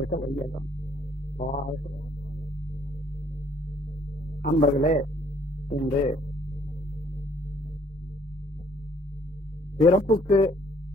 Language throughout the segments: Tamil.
வாழ்க வெளியேற்றம் அன்பர்களே இன்று பிறப்புக்கு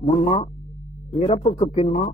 முன்னோ இறப்புக்கு பின்னோ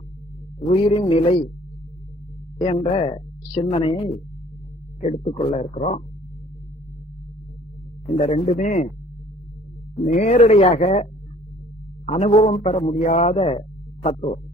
உயிரின் நிலை என்ற சிந்தனையை எடுத்துக்கொள்ள இருக்கிறோம். இந்த ரெண்டுமே நேரடியாக அனுபவம் பெற முடியாத தத்துவம்.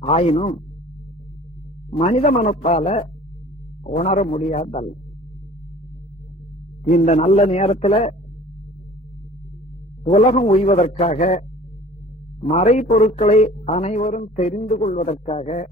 ஆயினும் மனித மனத்தால உணர முடியாதல். இந்த நல்ல நேரத்துல உலகம் உய்வதற்காக மறைபொருட்களை அனைவரும் தெரிந்து கொள்வதற்காக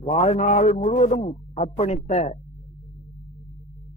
வாழ்நாள் முழுவதும் அர்ப்பணித்த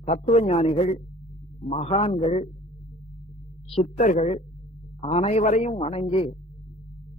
தத்துவ ஞானிகள் மகான்கள் சித்தர்கள் அனைவரையும் வணங்கி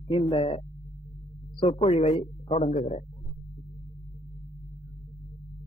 இந்த சொற்பொழிவை தொடங்குகிறேன்.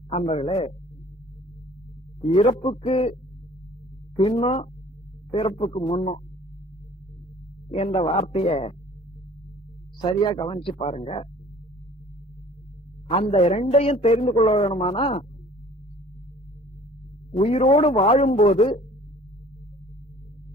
அன்பர்களே இறப்புக்கு பின்னும் பிறப்புக்கு முன்னும் என்ற வார்த்தைய சரியா கவனிச்சு பாருங்க. அந்த இரண்டையும் தெரிந்து கொள்ள வேணுமானா? உயிரோடு வாழும்போது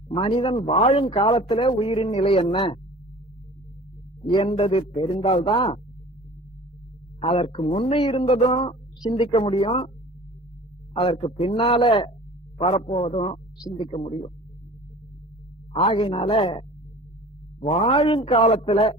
மனிதன் வாழும் காலத்துல உயிரின் நிலை என்ன? என்பது தெரிந்தால்தான் அதற்கு முன்னே இருந்ததும் சிந்திக்க முடியும். அதற்கு பின்னால வரப்போவதும் சிந்திக்க முடியும். ஆகையினால வாழும் காலத்துல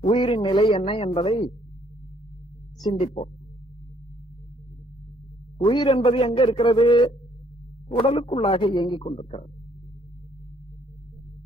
உயிரின் நிலை என்ன என்பதை சிந்திப்போம். உயிர் என்பது எங்க இருக்கிறது? உடலுக்குள்ளாக இயங்கிக் கொண்டிருக்கிறது.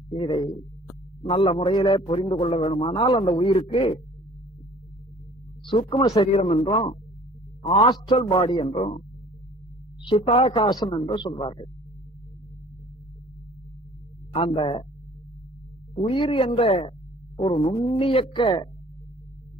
இதை நல்ல முறையில புரிந்து கொள்ள வேணுமானால் அந்த உயிருக்கு சூக்கும சரீரம் என்றும் ஆஸ்ட்ரல் பாடி என்றும் சிதாகாசம் என்றும் சொல்வார்கள். அந்த உயிர் என்ற ஒரு நுண்ணியக்க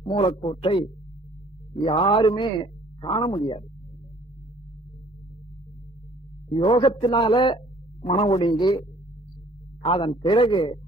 மூலக்கூற்றை யாருமே காண முடியாது. யோகத்தினால மனம் ஒடுங்கி அதன் பிறகு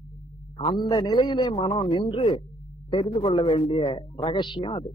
அந்த நிலையிலே மனம் நின்று தெரிந்து கொள்ள வேண்டிய ரகசியம் அது.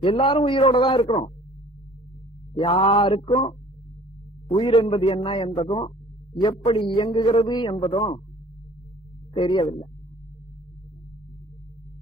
எல்லாரும் உயிரோட தான் இருக்கிறோம். யாருக்கும் உயிர் என்பது என்ன என்பதும் எப்படி இயங்குகிறது என்பதும் தெரியவில்லை.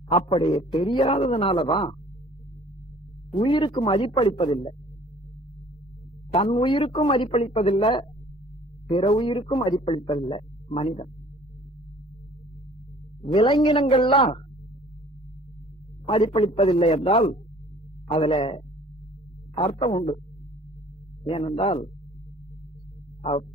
அப்படி தெரியாததுனாலதான் உயிருக்கு மதிப்பளிப்பதில்லை. தன் உயிருக்கும் மதிப்பளிப்பதில்லை பிற உயிருக்கும் மதிப்பளிப்பதில்லை மனிதன். விலங்கினங்கள்லாம் மதிப்பளிப்பதில்லை என்றால் அதுல அர்த்தம் உண்டு. ஏனென்றால்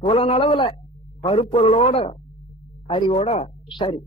புலனளவுல பருப்பொருளோட அறிவோட சரி.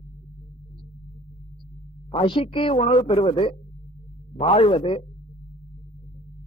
பசிக்கு உணவு பெறுவது வாழ்வது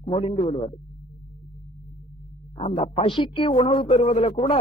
முடிந்து விடுவது. அந்த பசிக்கு உணவு பெறுவதில் கூட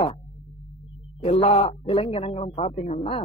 எல்லா விலங்கினங்களும் பார்த்தீங்கன்னா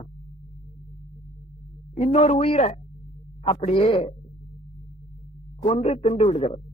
இன்னொரு உயிரை அப்படியே கொன்று தின்று விடுகிறது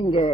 இங்கே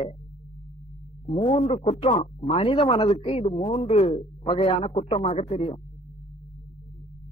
மூன்று குற்றம் மனித மனதுக்கு இது மூன்று வகையான குற்றமாக தெரியும்.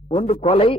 ஒன்று கொலை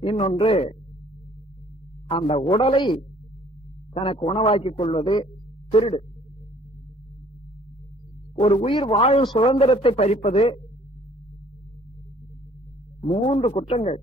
இன்னொன்று அந்த உடலை தனக்கு உணவாக்கிக் கொள்வது திருடு. ஒரு உயிர் வாழும் சுதந்திரத்தை பறிப்பது மூன்று குற்றங்கள்.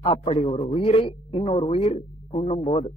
அப்படி ஒரு உயிரை இன்னொரு உயிர் உண்ணும் போது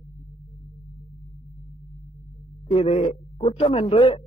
இது குற்றம் என்று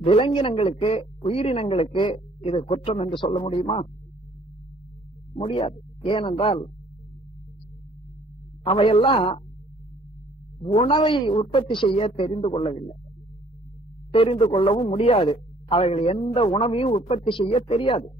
விலங்கினங்களுக்கு உயிரினங்களுக்கு இது குற்றம் என்று சொல்ல முடியுமா? முடியாது. ஏனென்றால் அவையெல்லாம் உணவை உற்பத்தி செய்ய தெரிந்து கொள்ளவில்லை. தெரிந்து கொள்ளவும் முடியாது. அவைகள் எந்த உணவையும் உற்பத்தி செய்ய தெரியாது.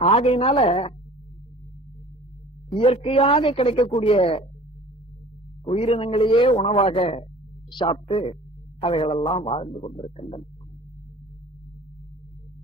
ஆகையினால இயற்கையாக கிடைக்கக்கூடிய உயிரினங்களையே உணவாக சாப்பிட்டு அவைகளெல்லாம் வாழ்ந்து கொண்டிருக்கின்றன.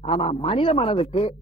ஆனா மனித மனதுக்கு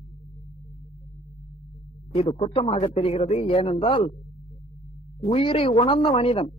இது குற்றமாக தெரிகிறது. ஏனென்றால் உயிரை உணர்ந்த மனிதன்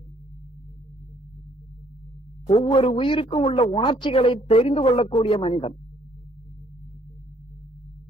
ஒவ்வொரு உயிருக்கும் உள்ள உணர்ச்சிகளை தெரிந்து கொள்ளக்கூடிய மனிதன்.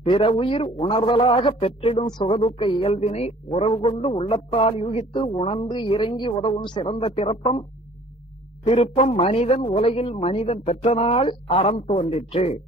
பிற உயிர் உணர்தலாக பெற்றிடும் சுகதுக்க இயல்பினை உறவு கொண்டு உள்ளத்தால் யூகித்து உணர்ந்து இறங்கி உதவும் சிறந்த திறப்பம் திருப்பம் மனிதன் உலகில் மனிதன் பெற்ற நாள் அறம் தோன்றிற்று.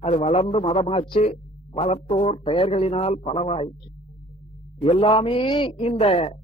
அது வளர்ந்து மதமாச்சு வளர்த்தோர் பெயர்களினால் பலவாயிற்று. எல்லாமே இந்த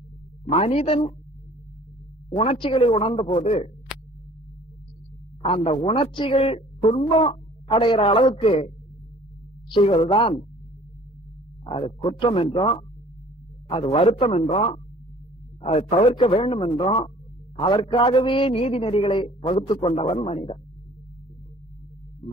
மனிதன் உணர்ச்சிகளை உணர்ந்த போது அந்த உணர்ச்சிகள் துன்பம் அடைகிற அளவுக்கு செய்வதுதான் அது குற்றம் என்றும் அது வருத்தம் என்றும் அது தவிர்க்க வேண்டும் என்றும் அதற்காகவே நீதி நெறிகளை வகுத்துக் கொண்டவன் மனிதன்.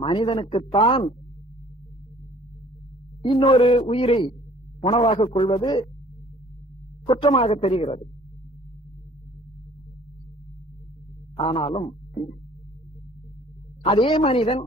மனிதனுக்குத்தான் இன்னொரு உயிரை உணவாக கொள்வது குற்றமாக தெரிகிறது. ஆனாலும் அதே மனிதன்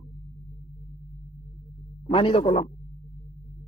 மனித குலம்.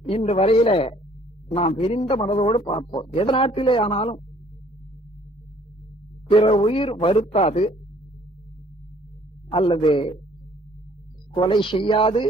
இன்று வரையில நாம் விரிந்த மனதோடு பார்ப்போம். எது நாட்டிலே ஆனாலும் பிற உயிர் வருத்தாது அல்லது கொலை செய்யாது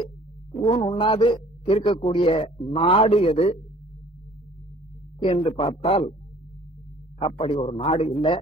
ஊன் உண்ணாது இருக்கக்கூடிய நாடு எது என்று பார்த்தால் அப்படி ஒரு நாடு இல்லை.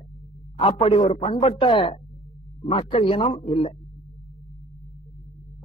அப்படி ஒரு பண்பட்ட மக்கள் இனம் இல்லை.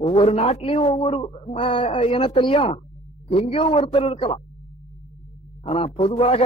ஒவ்வொரு நாட்டிலையும் ஒவ்வொரு இனத்திலயும் இனத்திலையும் எங்கேயோ ஒருத்தர் இருக்கலாம். ஆனா பொதுவாக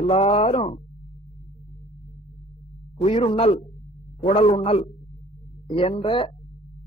எல்லாரும் உயிருண்ணல் உடல் உண்ணல் என்ற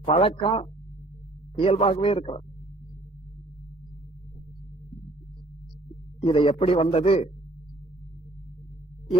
பழக்கம் இயல்பாகவே இருக்கிறது. இதை எப்படி வந்தது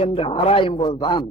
என்று ஆராயும் போதுதான்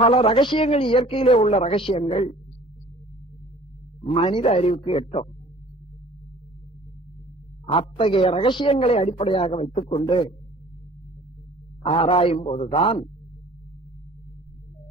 பல ரகசியங்கள் இயற்கையிலே உள்ள ரகசியங்கள் மனித அறிவுக்கு எட்டும். அத்தகைய ரகசியங்களை அடிப்படையாக வைத்துக் கொண்டு ஆராயும் போதுதான்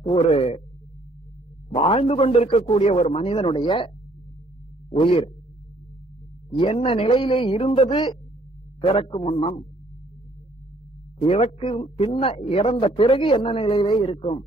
ஒரு வாழ்ந்து கொண்டிருக்கக்கூடிய ஒரு மனிதனுடைய உயிர் என்ன நிலையிலே இருந்தது பிறக்கு முன்னம். இறக்கு பின்ன இறந்த பிறகு என்ன நிலையிலே இருக்கும்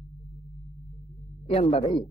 என்பதை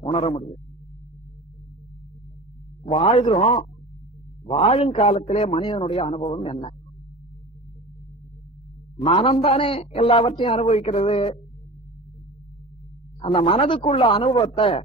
உணர முடியும். வாழ்கிறோம். வாழும் காலத்திலே மனிதனுடைய அனுபவம் என்ன? மனம்தானே எல்லாவற்றையும் அனுபவிக்கிறது. அந்த மனதுக்குள்ள அனுபவத்தை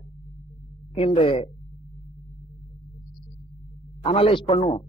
இன்று அனலைஸ் பண்ணுவோம்.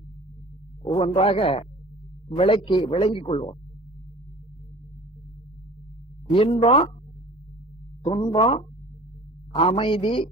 ஒவ்வொன்றாக விளக்கி விளங்கிக் கொள்வோம். இன்பம் துன்பம் அமைதி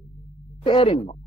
பேரின்பம்.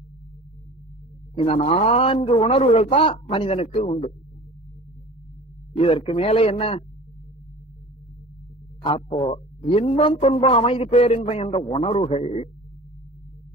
இந்த நான்கு உணர்வுகள் தான் மனிதனுக்கு உண்டு. இதற்கு மேலே என்ன? அப்போ இன்பம் துன்பம் அமைதி பேரின்பம் என்ற உணர்வுகள்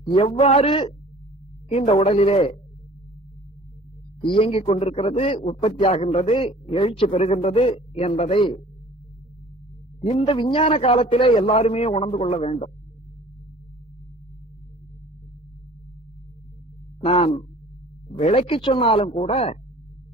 எவ்வாறு இந்த உடலிலே இயங்கிக் கொண்டிருக்கிறது உற்பத்தியாகின்றது எழுச்சி பெறுகின்றது என்பதை இந்த விஞ்ஞான காலத்திலே எல்லாருமே உணர்ந்து கொள்ள வேண்டும். நான் விளக்கி சொன்னாலும் கூட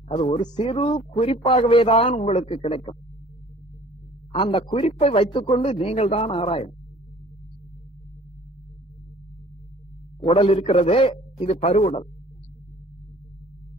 அது ஒரு சிறு குறிப்பாகவே தான் உங்களுக்கு கிடைக்கும். அந்த குறிப்பை வைத்துக்கொண்டு நீங்கள் தான் ஆராயும் உடல் இருக்கிறதே இது பருவுடல்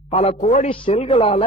பல கோடி செல்களால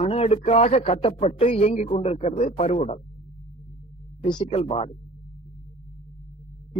அணு அடுக்காக கட்டப்பட்டு இயங்கிக் கொண்டிருக்கிறது பருவுடல் பிசிக்கல் பாடி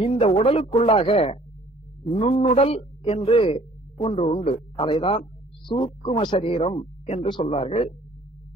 இந்த உடலுக்குள்ளாக நுண்ணுடல் என்று ஒன்று உண்டு. அதைதான் சூக்கும சரீரம் என்று சொல்வார்கள்.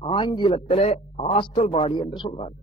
ஆங்கிலத்திலே ஹாஸ்டல் பாடி என்று சொல்வார்கள்.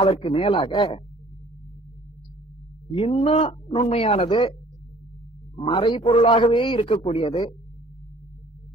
அதற்கு மேலாக இன்னும் நுண்மையானது மறைபொருளாகவே இருக்கக்கூடியது.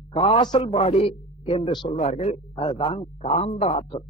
காசல் பாடி என்று சொல்வார்கள். அதுதான் காந்த ஆற்றல்.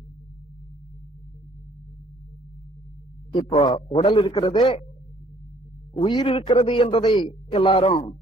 இப்போ உடல் இருக்கிறதே உயிர் இருக்கிறது என்றதை எல்லாரும்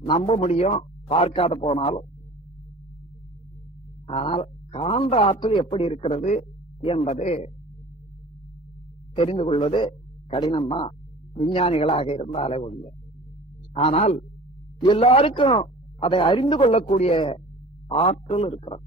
நம்ப முடியும். பார்க்காத போனாலும். ஆனால் காந்த ஆற்றல் எப்படி இருக்கிறது என்பது தெரிந்து கொள்வது கடினம்தான் விஞ்ஞானிகளாக இருந்தாலே ஒன்று ஆனால் எல்லாருக்கும் அதை அறிந்து கொள்ளக்கூடிய ஆற்றல் இருக்கிறது.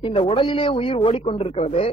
இந்த உடலிலே உயிர் ஓடிக்கொண்டிருக்கிறது.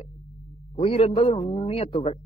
உயிர் என்பது நுண்ணிய துகள்.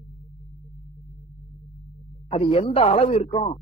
அது எந்த அளவு இருக்கும்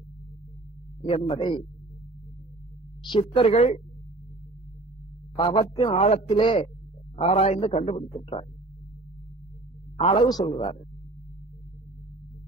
என்பதை சித்தர்கள் தவத்தின் ஆழத்திலே ஆராய்ந்து கண்டுபிடித்திருக்கிறார். அளவு சொல்கிறார்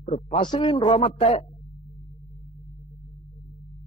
ஒரு பசுவின் ரோமத்தை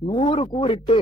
நூறு கூறிட்டு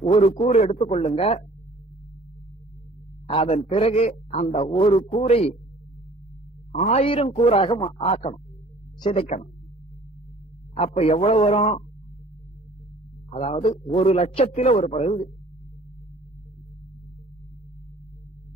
ஒரு கூறு எடுத்துக்கொள்ளுங்க. அதன் பிறகு அந்த ஒரு கூரை ஆயிரம் கூறாக ஆக்கணும் சிதைக்கணும். அப்ப எவ்வளவு வரும்? அதாவது ஒரு லட்சத்தில ஒரு பகுதி.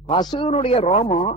பசுவினுடைய ரோமம்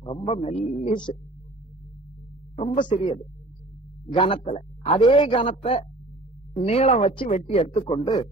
ரொம்ப மெல்லிசு ரொம்ப சிறியது கனத்துல. அதே கனத்தை நீளம் வச்சு வெட்டி எடுத்துக்கொண்டு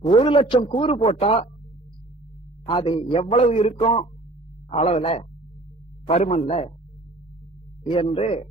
ஒரு லட்சம் கூறு போட்டா அது எவ்வளவு இருக்கும்? அளவுல பருமல்ல என்று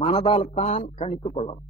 மனதால்தான் கணித்துக் கொள்ளணும்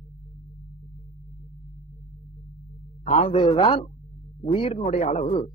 அதுதான் உயிரினுடைய அளவு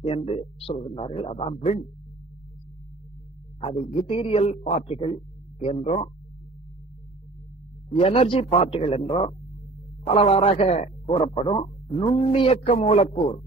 என்று சொல்கின்றார்கள். அதான் விண். அது இட்டீரியல் பார்ட்டிகள் என்றும் எனர்ஜி பார்ட்டிகள் என்றும் பலவாறாக கூறப்படும் நுண்ணியக்க மூலக்கூறு.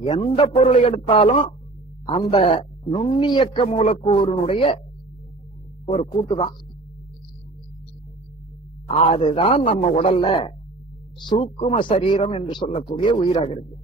எந்த பொருளை எடுத்தாலும் அந்த நுண்ணியக்க மூலக்கூறினுடைய ஒரு கூட்டுதான். அதுதான் நம்ம உடல்ல சூக்கும சரீரம் என்று சொல்லக்கூடிய உயிராக இருக்கு.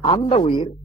அந்த உயிர்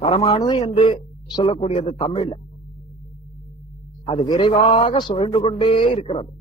பரமாணு என்று சொல்லக்கூடியது தமிழ்ல. அது விரைவாக சுழன்று கொண்டே இருக்கிறது.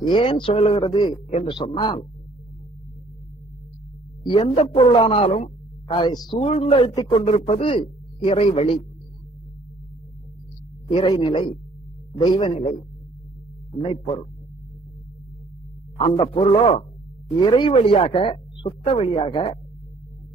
ஏன் சுழலுகிறது என்று சொன்னால் எந்த பொருளானாலும் அதை சூழ்ந்தழுத்திக் கொண்டிருப்பது இறைவழி. இறைநிலை தெய்வநிலை மெய்ப்பொருள். அந்த பொருளோ இறை வழியாக சுத்த வழியாக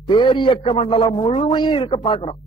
பேரியக்க மண்டலம் முழுமையும் இருக்க பார்க்கிறோம்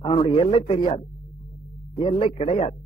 அவனுடைய எல்லை தெரியாது. எல்லை கிடையாது.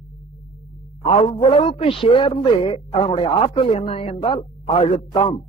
அவ்வளவுக்கு சேர்ந்து அவனுடைய ஆற்றல் என்ன என்றால் அழுத்தம்.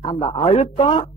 அந்த அழுத்தம்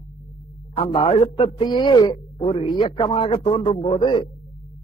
அந்த அழுத்தத்தையே ஒரு இயக்கமாக தோன்றும் போது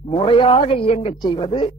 முறையாக இயங்கச் செய்வது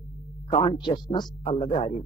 கான்சியஸ்னஸ் அல்லது அறிவு.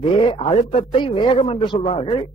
வே அழுத்தத்தை வேகம் என்று சொல்வார்கள்.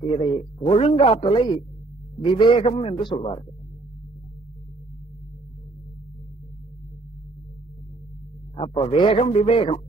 இதை ஒழுங்காற்றலை விவேகம் என்று சொல்வார்கள். அப்ப வேகம் விவேகம்.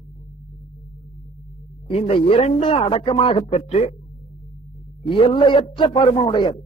இந்த இரண்டு அடக்கமாக பெற்று எல்லையற்ற பருமனுடையது.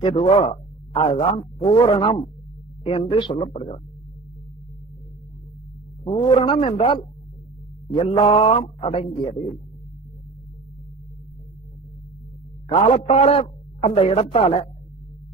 எதுவோ அதுதான் பூரணம் என்று சொல்லப்படுகிறது. பூரணம் என்றால் எல்லாம் அடங்கியது. காலத்தால அந்த இடத்தால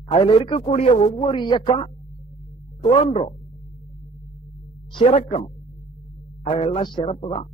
அதுல இருக்கக்கூடிய ஒவ்வொரு இயக்கம் தோன்றும். சிறக்கம். அதெல்லாம் சிறப்பு தான்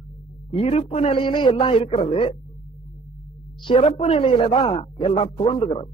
இருப்பு நிலையிலே எல்லாம் இருக்கிறது. சிறப்பு நிலையில தான் எல்லாம் தோன்றுகிறது.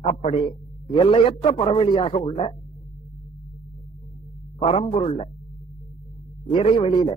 அப்படி எல்லையற்ற பரவெளியாக உள்ள பரம்பொருள்ல இறைவெளியில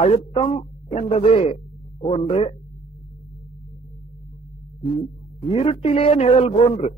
அழுத்தம் என்பது ஒன்று இருட்டிலே நிழல் போன்று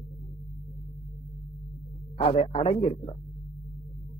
அது அடங்கி இருக்கிறது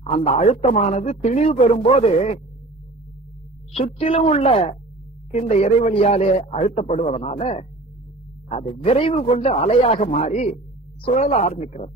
அந்த அழுத்தமானது திணிவு பெறும்போது சுற்றிலும் உள்ள இந்த இறைவழியாலே அழுத்தப்படுவதனால அது விரைவு கொண்டு அலையாக மாறி சுழல ஆரம்பிக்கிறது.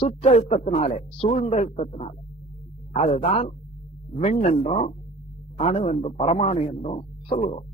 சுற்றழுத்தத்தினாலே சூழ்ந்தழுத்தத்தினாலே. அதுதான் மின் என்றும் அணு என்றும் பரமாணு என்றும் சொல்லுவோம்.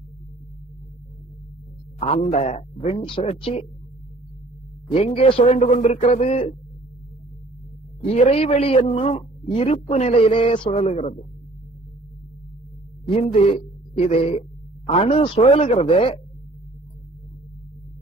அந்த விண் சுழற்சி எங்கே சுழண்டு கொண்டிருக்கிறது? இறைவெளி என்னும் இருப்பு நிலையிலே சுழலுகிறது. இந்த இது அணு சுழலுகிறது.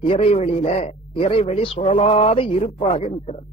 இறைவெளியில இறைவெளி சுழலாத இருப்பாக நிற்கிறது.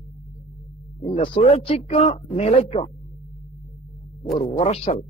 இந்த சுழற்சிக்கும் நிலைக்கும் ஒரு உரசல்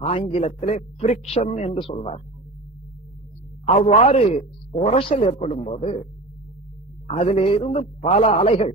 ஆங்கிலத்திலே பிரிக்ஷன் என்று சொல்வார். அவ்வாறு உரசல் ஏற்படும் போது அதிலிருந்து பல அலைகள்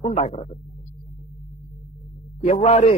உண்டாகிறது. எவ்வாறு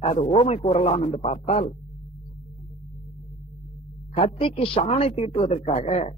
அது ஓமை கூறலாம் என்று பார்த்தால் கத்திக்கு சாணை தீட்டுவதற்காக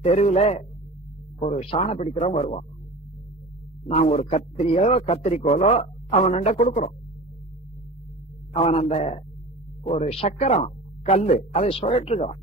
தெருவில் ஒரு சாணை பிடிக்கிறோம் வருவான். நான் ஒரு கத்திரியோ கத்திரிக்கோலோ அவன்கிட்ட கொடுக்கிறோம். அவன் அந்த ஒரு சக்கரம் கல்லு அதை சுழற்றுகிறான்.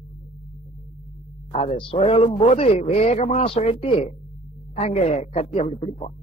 அதை சுழலும் போது வேகமா சுழட்டி அங்க கத்தி அப்படி பிடிப்பான்.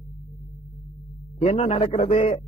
என்ன நடக்கிறது?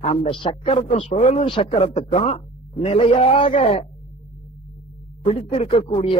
அந்த சக்கரத்தும் சுழலும் சக்கரத்துக்கும் நிலையாக பிடித்திருக்கக்கூடிய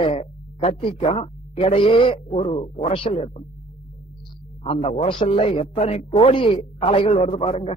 கத்திக்கும் இடையே ஒரு உரசல் ஏற்படும். அந்த உரசல்ல எத்தனை கோடி அலைகள் வருது பாருங்க.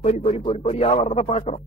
பொறி பொறி பொறி பொறியா வர்றத பாக்குறோம்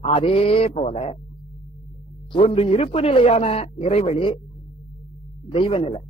அதே போல ஒன்று இருப்பு நிலையான இறைவழி தெய்வ நிலை.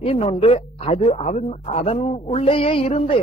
இன்னொன்று அது அதன் அதன் உள்ளேயே இருந்து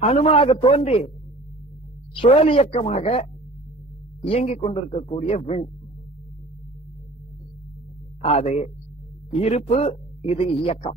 அணுமாக தோன்றி சுழலியக்கமாக இயங்கிக் கொண்டிருக்கக்கூடிய விண். அது இருப்பு இது இயக்கம்.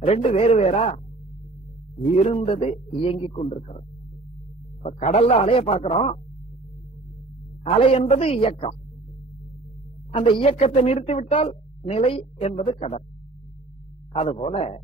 ரெண்டு வேறு வேறா? இருந்தது இயங்கி கொண்டிருக்கிறது. இப்ப கடல்ல அலைய பாக்குறோம். அலை என்பது இயக்கம். அந்த இயக்கத்தை நிறுத்திவிட்டால் நிலை என்பது கடல். அதுபோல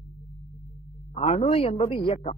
அணு என்பது இயக்கம்.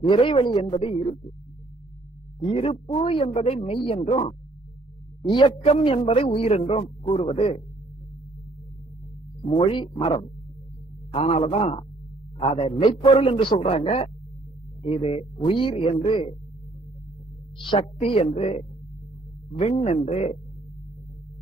இறைவழி என்பது இருப்பு. இருப்பு என்பதை மெய் என்றும் இயக்கம் என்பதை உயிர் என்றும் கூறுவது மொழி மரம். அதனாலதான் அதை மெய்ப்பொருள் என்று சொல்றாங்க. இது உயிர் என்று சக்தி என்று விண் என்று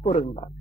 கூறுகின்றார்.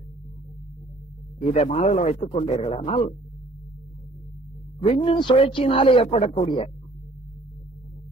இதை மனதில் வைத்துக் கொண்டீர்களானால் விண்ணின் சுழற்சியினாலே ஏற்படக்கூடிய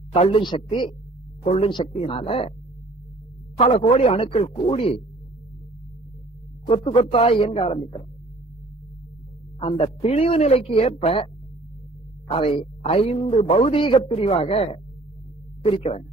தள்ளும் சக்தி கொள்ளும் சக்தியினால பல கோடி அணுக்கள் கூடி கொத்து கொத்தா இயங்க ஆரம்பிக்கிறோம் அந்த பிரிவு நிலைக்கு ஏற்ப அதை ஐந்து பௌதீக பிரிவாக பிரிக்கிறாங்க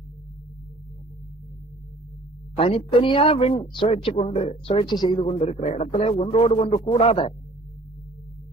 தனித்தனியா விண் சுழற்சி கொண்டு சுழற்சி செய்து கொண்டிருக்கிற இடத்துல ஒன்றோடு ஒன்று கூடாத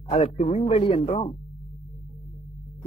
அதற்கு விண்வெளி என்றும்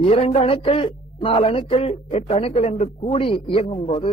இரண்டு அணுக்கள் நாலு அணுக்கள் எட்டு அணுக்கள் என்று கூடி இயங்கும் போது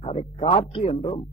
அதை காற்று என்றும்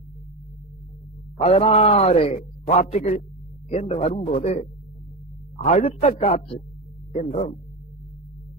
பதினாறு பார்ட்டிகள் என்று வரும்போது அழுத்த காற்று என்றும்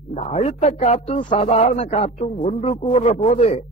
இந்த அழுத்த காற்றும் சாதாரண காற்றும் ஒன்று கூடுற போது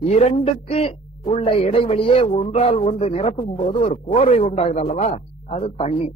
இரண்டுக்கு உள்ள இடைவெளியே ஒன்றால் ஒன்று நிரப்பும் போது ஒரு கோர்வை உண்டாகுது அல்லவா? அது தண்ணீர்.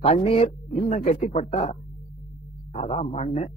தண்ணீர் இன்னும் கெட்டிப்பட்டா அதான் மண்ணு.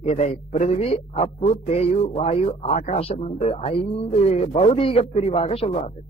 இதை பிருதிவி அப்பு தேயு வாயு ஆகாசம் என்று ஐந்து பௌதீக பிரிவாக சொல்வார்கள்.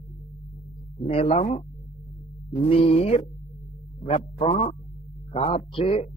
நிலம் நீர் வெப்பம் காற்று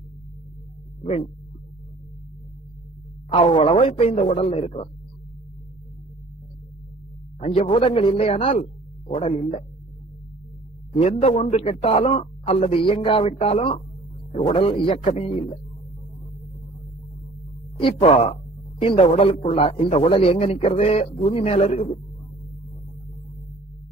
விண். அவ்வளவோ இப்ப இந்த உடல்ல இருக்கிறோம். பஞ்சபூதங்கள் இல்லையானால் உடல் இல்லை. எந்த ஒன்று கெட்டாலும் அல்லது இயங்காவிட்டாலும் உடல் இயக்கமே இல்லை. இப்போ இந்த உடலுக்குள்ள இந்த உடல் எங்க நிக்கிறது? பூமி மேல இருக்குது.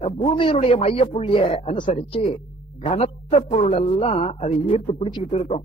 பூமியினுடைய மைய புள்ளிய அனுசரிச்சு கனத்த பொருள் எல்லாம் அது ஈர்த்து பிடிச்சுக்கிட்டு இருக்கும்.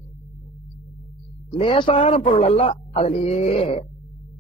லேசான பொருள் எல்லாம் அதுலயே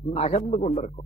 நகர்ந்து கொண்டிருக்கும்.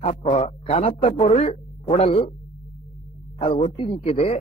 அப்போ கனத்த பொருள் உடல் அது ஒட்டி நிக்குது.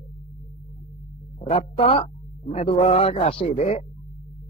ரத்தம் மெதுவாக அசையுது.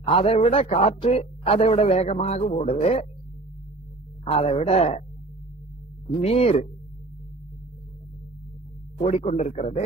அதை விட காற்று அதை விட வேகமாக ஓடுது. அதை விட நீர் ஓடிக்கொண்டிருக்கிறது.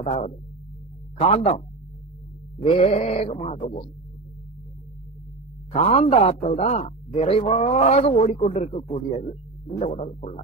அதாவது காந்தம் வேகமாக ஓடும். காந்த ஆற்றல் தான் விரைவாக ஓடிக்கொண்டிருக்கக்கூடியது இந்த உடலுக்குள்ள.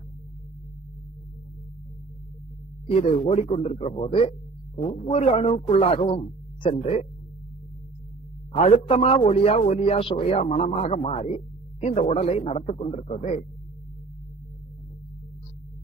இது ஓடிக்கொண்டிருக்கிற போது ஒவ்வொரு அணுவுக்குள்ளாகவும் சென்று அழுத்தமா ஒளியா ஒலியா சுவையா மனமாக மாறி இந்த உடலை நடத்திக் கொண்டிருக்கிறது.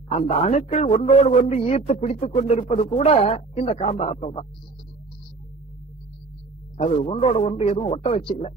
அந்த அணுக்கள் ஒன்றோடு ஒன்று ஈர்த்து பிடித்துக் கொண்டிருப்பது கூட இந்த காந்த ஆற்றல் தான். அது ஒன்றோட ஒன்று எதுவும் ஒட்ட வச்சுக்கல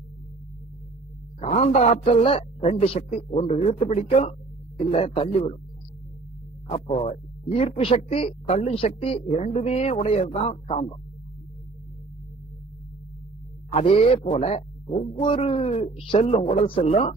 காந்த ஆற்றல்ல ரெண்டு சக்தி ஒன்று இழுத்து பிடிக்கும் இல்ல தள்ளி விடும். அப்போ ஈர்ப்பு சக்தி தள்ளும் சக்தி இரண்டுமே உடையதுதான் காந்தம். அதே போல ஒவ்வொரு செல்லும் உடல் செல்லும்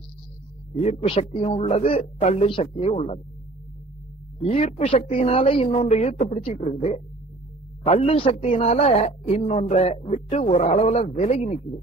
ஈர்ப்பு சக்தியும் உள்ளது தள்ளு சக்தியும் உள்ளது. ஈர்ப்பு சக்தியினால இன்னொன்று ஈர்த்து பிடிச்சிட்டு இருக்குது. தள்ளு சக்தியினால இன்னொன்றை விட்டு ஒரு அளவுல விலகி நிக்குது.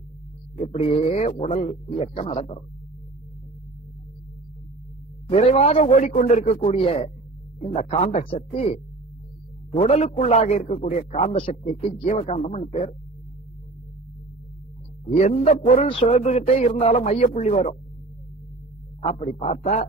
இப்படியே உடல் இயக்கம் நடக்கிறது. விரைவாக ஓடிக்கொண்டிருக்கக்கூடிய இந்த காந்த சக்தி உடலுக்குள்ளாக இருக்கக்கூடிய காந்த சக்திக்கு ஜீவகாந்தம்னு பேர். எந்த பொருள் சுழந்துகிட்டே இருந்தாலும் மையப்புள்ளி வரும். அப்படி பார்த்தா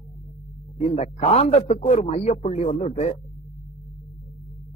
இந்த காந்தத்துக்கு ஒரு மையப்புள்ளி வந்துட்டு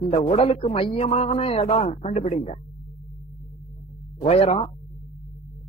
இந்த உடலுக்கு மையமான இடம் கண்டுபிடிங்க. உயரம்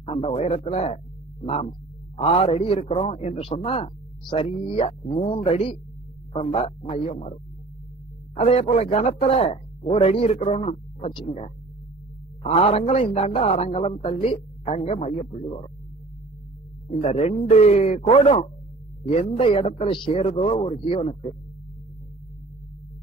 அந்த உயரத்துல நாம் ஆறு அடி இருக்கிறோம் என்று சொன்னா சரியா மூன்று அடி மையம் வரும். அதே போல கனத்துல ஒரு அடி இருக்கிறோம்னு வச்சுங்க ஆரங்கலம் இந்தாண்ட ஆரங்கலம் தள்ளி அங்க மையப்புள்ளி வரும். இந்த ரெண்டு கோடும் எந்த இடத்துல சேருதோ ஒரு ஜீவனுக்கு.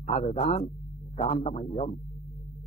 அதுதான் காந்த மையம்.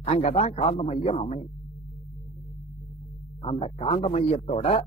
அங்கதான் காந்த மையம் அமையும். அந்த காந்த மையத்தோட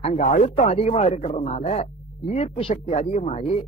அங்க அழுத்தம் அதிகமா இருக்கிறதுனால ஈர்ப்பு சக்தி அதிகமாகி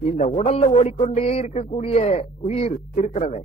இந்த உடல்ல ஓடிக்கொண்டே இருக்கக்கூடிய உயிர் இருக்கிறதே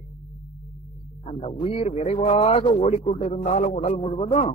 அந்த உயிர் விரைவாக ஓடிக்கொண்டிருந்தாலும் உடல் முழுவதும்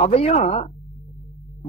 அவையும்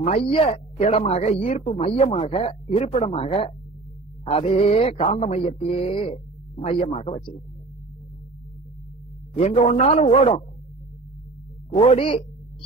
மைய இடமாக ஈர்ப்பு மையமாக இருப்பிடமாக அதே காந்த மையத்தையே மையமாக வச்சிருக்கு. எங்க ஒன்னாலும் ஓடும். ஓடி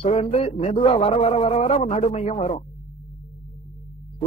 சுழன்று மெதுவா வர வர வர வர நடுமையம் வரும்.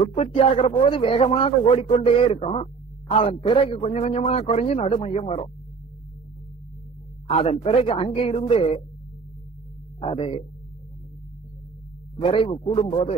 உற்பத்தி ஆகிற போது வேகமாக ஓடிக்கொண்டே இருக்கும். அதன் பிறகு கொஞ்சம் கொஞ்சமா குறைஞ்சு நடுமையம் வரும். அதன் பிறகு அங்க இருந்து அது விரைவு கூடும்போது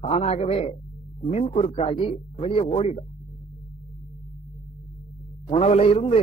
தானாகவே மின் குறுக்காகி வெளியே ஓடிடும். உணவுல இருந்து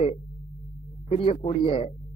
பிரியக்கூடிய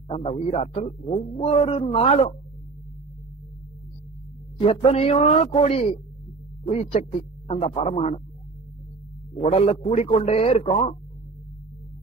அந்த உயிராற்றல் ஒவ்வொரு நாளும் எத்தனையோ கோடி உயிர் சக்தி அந்த பரமாணு உடல்ல கூடிக்கொண்டே இருக்கும்.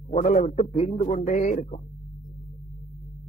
உடலை விட்டு பிரிந்து கொண்டே இருக்கும்.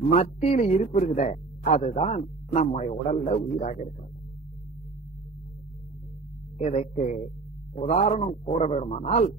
மத்தியில இருப்பு இருக்குத அதுதான் நம்ம உடல்ல உயிராக இருக்கிறது. இதற்கு உதாரணம் கூற வேண்டுமானால்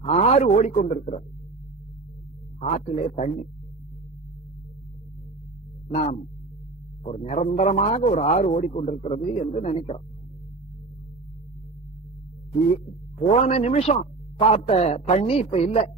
ஆறு ஓடிக்கொண்டிருக்கிறது ஆற்றிலே தண்ணி. நாம் ஒரு நிரந்தரமாக ஒரு ஆறு ஓடிக்கொண்டிருக்கிறது என்று நினைக்கிறோம். போன நிமிஷம் பார்த்த தண்ணி இப்ப இல்ல.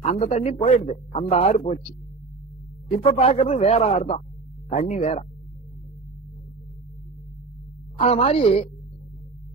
அந்த தண்ணி போயிடுது. அந்த ஆறு போச்சு. இப்ப பாக்குறது வேற ஆறு தான். தண்ணி வேற. அது மாதிரி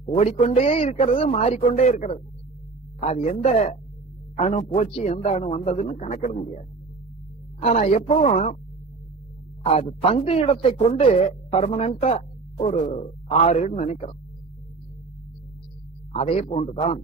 ஓடிக்கொண்டே இருக்கிறது மாறிக்கொண்டே இருக்கிறது. அது எந்த அணு போச்சு எந்த அணு வந்ததுன்னு கணக்கிட முடியாது. ஆனா எப்பவும் அது தங்கு இடத்தை கொண்டு பர்மனண்டா ஒரு ஆறுன்னு நினைக்கிறோம். அதே போன்றுதான்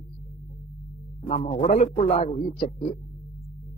நம்ம உடலுக்குள்ளாக உயிர் சக்தி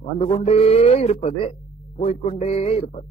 வந்து கொண்டே இருப்பது போய்க்கொண்டே இருப்பது.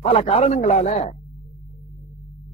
பல காரணங்களால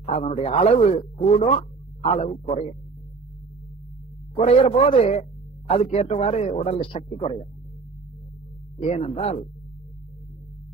அதனுடைய அளவு கூடும் அளவு குறையும். குறையிற போது அதுக்கேற்றவாறு உடல்ல சக்தி குறையும். ஏனென்றால்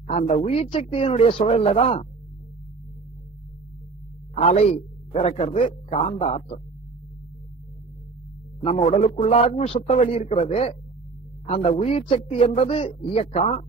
அந்த உயிர் சக்தியினுடைய சுழல்ல தான் அலை பிறக்கிறது காந்த ஆற்றல். நம்ம உடலுக்குள்ளாகவும் சுத்த வழி இருக்கிறது அந்த உயிர் சக்தி என்பது இயக்கம்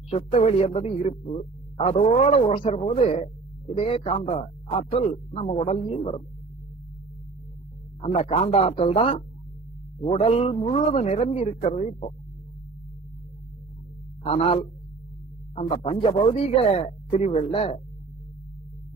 சுத்த வழி என்பது இருப்பு. அதோட உரசுற போது இதே காந்த ஆற்றல் நம்ம உடல்லையும் வரும். அந்த காந்த ஆற்றல் தான் உடல் முழுவதும் நிரம்பி இருக்கிறது இப்போ. ஆனால் அந்த பஞ்ச பௌதீக பிரிவுகள்ல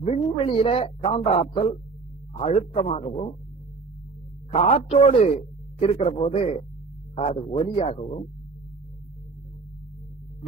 விண்வெளியில காந்த ஆற்றல் அழுத்தமாகவும் காற்றோடு இருக்கிற போது அது ஒலியாகவும்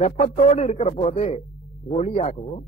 வெப்பத்தோடு இருக்கிற போது ஒளியாகவும்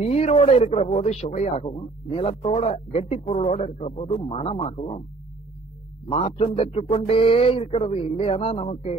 நீரோட இருக்கிற போது சுவையாகவும் நிலத்தோட கெட்டி பொருளோட இருக்கிற போது மனமாகவும் மாற்றம் பெற்றுக்கொண்டே இருக்கிறது. இல்லையானா நமக்கு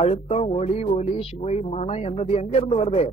அழுத்தம் ஒளி ஒலி சுவை மனம் என்பது எங்க இருந்து வருது?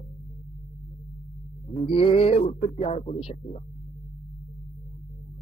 இங்கேயே உற்பத்தி ஆகக்கூடிய சக்தி தான்.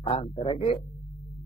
அதன் பிறகு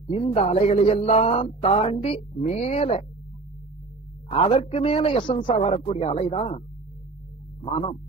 இந்த அலைகளை எல்லாம் தாண்டி மேல அதற்கு மேல எசன்ஸா வரக்கூடிய அலைதான் மனம்.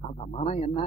அந்த மனம் என்ன?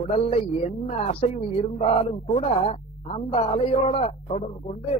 உடல்ல என்ன அசைவு இருந்தாலும் கூட அந்த அலையோட தொடர்பு கொண்டு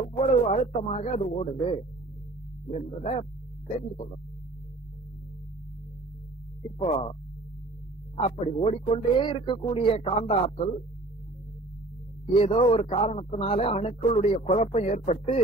எவ்வளவு அழுத்தமாக அது ஓடுது என்பதை தெரிந்து கொள்ளும். இப்போ அப்படி ஓடிக்கொண்டே இருக்கக்கூடிய காந்த ஆற்றல் ஏதோ ஒரு காரணத்தினால அணுக்களுடைய குழப்பம் ஏற்பட்டு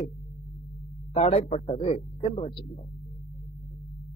தடைப்பட்டது என்று வச்சுக்கிறோம்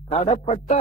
தடைப்பட்ட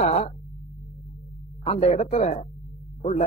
அந்த இடத்துல உள்ள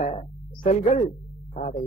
செல்கள் அதை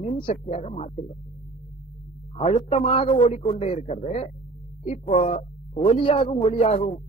மின் சக்தியாக மாற்றிடும். அழுத்தமாக ஓடிக்கொண்டே இருக்கிறது. இப்போ ஒலியாகவும் ஒளியாகவும்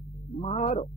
மாறும்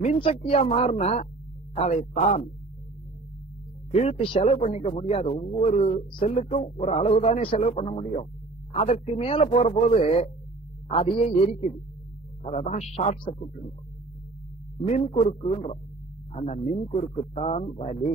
மின்சக்தியா மாறினா அதைத்தான் இழுத்து செலவு பண்ணிக்க முடியாது. ஒவ்வொரு செல்லுக்கும் ஒரு அளவுதானே செலவு பண்ண முடியும். அதற்கு மேல போற போது அதையே எரிக்குது. அததான் ஷார்ட் சர்க்கியூட் மின் குறுக்குன்றோம் அந்த மின் குறுக்கு தான் வலி.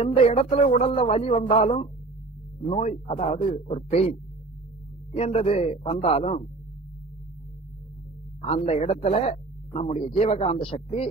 எந்த இடத்துல உடல்ல வலி வந்தாலும் நோய் அதாவது ஒரு பெயின் என்றது வந்தாலும் அந்த இடத்துல நம்முடைய ஜீவகாந்த சக்தி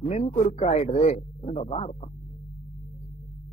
மின் குறுக்காயிடுது என்றதான் அர்த்தம்.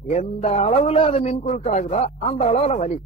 எந்த அளவுல அது மின் குறுக்காகுதோ அந்த அளவுல வலி.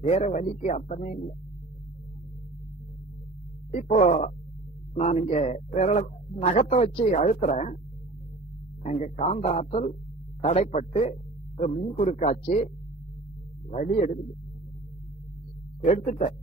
வேற வலிக்கு அர்த்தமே இல்லை. இப்போ நான் இங்க விரல நகத்தை வச்சு அழுத்துறேன். அங்க காந்த ஆற்றல் தடைப்பட்டு மின் குறுக்காச்சு வலி எடுக்குது. எடுத்துட்டேன்.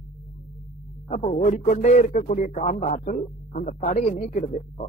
அப்போ ஓடிக்கொண்டே இருக்கக்கூடிய காந்த ஆற்றல் அந்த தடையை நீக்கிடுது. இப்போ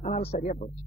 அதனால சரியா போச்சு.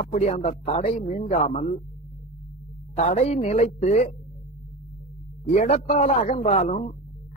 அப்படி அந்த தடை நீங்காமல் தடை நிலைத்து இடத்தால அகன்றாலும்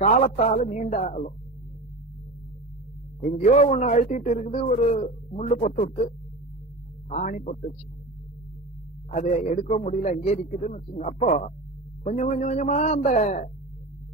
காலத்தால நீண்டாலும் எங்கேயோ ஒண்ணு அழுத்திட்டு இருக்குது ஒரு முள்ளு பொத்து விட்டு ஆணி பொத்துச்சு. அது எடுக்க முடியல அங்கே இருக்குதுன்னு வச்சுங்க அப்போ கொஞ்சம் கொஞ்சம் கொஞ்சமா அந்த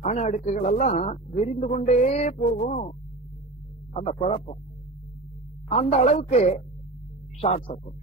அணு அடுக்குகள் எல்லாம் விரிந்து கொண்டே போகும். அந்த குழப்பம். அந்த அளவுக்கு ஷார்ட் சர்க்கியூட்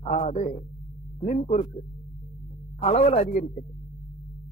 அது மின் குறுக்கு. அளவில் அதிகரிக்குது.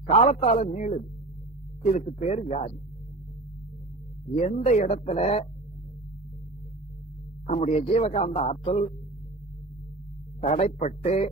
காலத்தால நீளுது. இதுக்கு பேர் வியாதி. எந்த இடத்துல நம்முடைய ஜீவகாந்த ஆற்றல் தடைப்பட்டு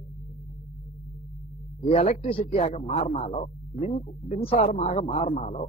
எலக்ட்ரிசிட்டியாக மாறினாலோ மின் மின்சாரமாக மாறினாலோ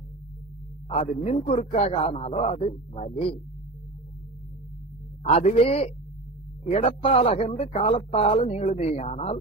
அது மின் குறுக்காக ஆனாலோ அது வலி. அதுவே இடத்தால் அகன்று காலத்தால் நீளுமேயானால்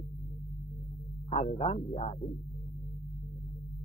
அதுதான் வியாதி.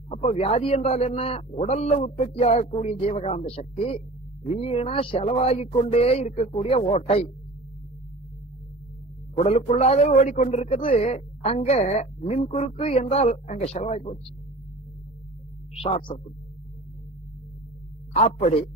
அப்ப வியாதி என்றால் என்ன? உடல்ல உற்பத்தி ஆகக்கூடிய ஜீவகாந்த சக்தி வீணா செலவாகி கொண்டே இருக்கக்கூடிய ஓட்டை. உடலுக்குள்ளாக ஓடிக்கொண்டிருக்கிறது. அங்க மின் குறுக்கு என்றால் அங்க செலவாகி போச்சு. ஷார்ட் சர்க்கியூட் அப்படி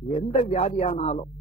எந்த வியாதியானாலும்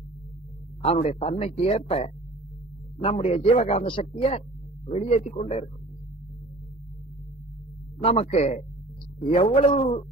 அவனுடைய தன்மைக்கு ஏற்ப நம்முடைய ஜீவகாந்த சக்தியை வெளியேற்றி கொண்டே இருக்கும். நமக்கு எவ்வளவு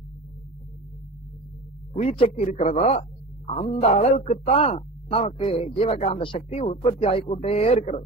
உயிர் சக்தி இருக்கிறதோ அந்த அளவுக்குத்தான் நமக்கு ஜீவகாந்த சக்தி உற்பத்தி ஆகிக்கொண்டே இருக்கிறது.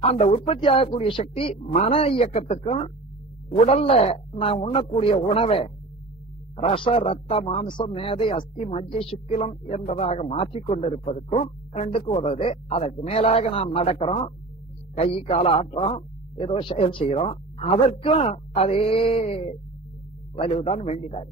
அந்த உற்பத்தி ஆகக்கூடிய சக்தி மன இயக்கத்துக்கும் உடல்ல நான் உண்ணக்கூடிய உணவை ரச ரத்த மாம்சம் மேதை அஸ்தி மஜ்ஜை சுக்கிலம் என்பதாக மாற்றிக் கொண்டிருப்பதற்கும் ரெண்டுக்கும் உதவுது. அதற்கு மேலாக நாம் நடக்கிறோம். கை கால ஆட்டுறோம். ஏதோ செயல் செய்யறோம் அதற்கும் அதே வலுதான் வேண்டியதா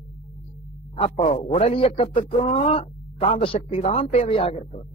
அப்போ உடல் இயக்கத்துக்கும் காந்த சக்தி தான் தேவையாக இருக்கிறது.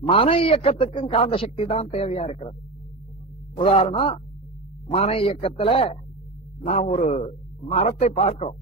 மன இயக்கத்துக்கும் காந்த சக்தி தான் தேவையா இருக்கிறது. உதாரணம் மன இயக்கத்துல நாம் ஒரு மரத்தை பார்க்கிறோம்.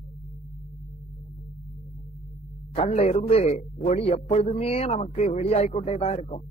கண்ல இருந்து ஒளி எப்பொழுதுமே நமக்கு வெளியாகிக்கொண்டே தான் இருக்கும்.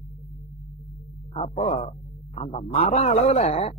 அப்போ அந்த மரம் அளவுல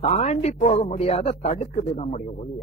தாண்டி போக முடியாத தடுக்குது நம்முடைய ஒளிய.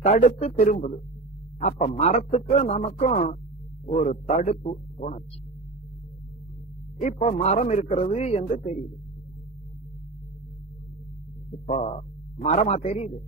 தடுத்து திரும்புது. அப்ப மரத்துக்கும் நமக்கும் ஒரு தடுப்பு உணர்ச்சி இப்ப மரம் இருக்கிறது என்று தெரியுது. இப்ப மரமா தெரியுது.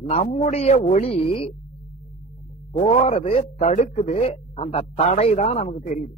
நம்முடைய ஒளி போறது தடுக்குது அந்த தடை தான் நமக்கு தெரியுது.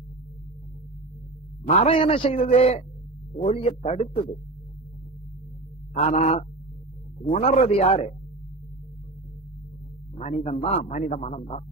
மரம் என்ன செய்தது? ஒளிய தடுத்தது ஆனா உணர்றது யாரு? மனிதன் தான் மனித மனம்தான்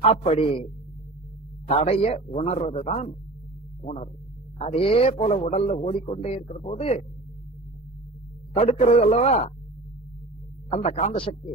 அப்படி தடைய உணர்வதுதான் உணர்வு. அதே போல உடல்ல ஓடிக்கொண்டே இருக்கிற போது தடுக்கிறது அல்லவா? அந்த காந்த சக்தி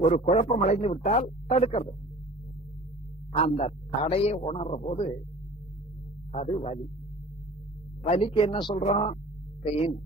ஒரு குழப்பம் அடைந்து விட்டால் தடுக்கிறது. அந்த தடையை உணர்ற போது அது வலி. வலிக்கு என்ன சொல்றோம்? பெயின்.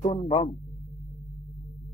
துன்பம்.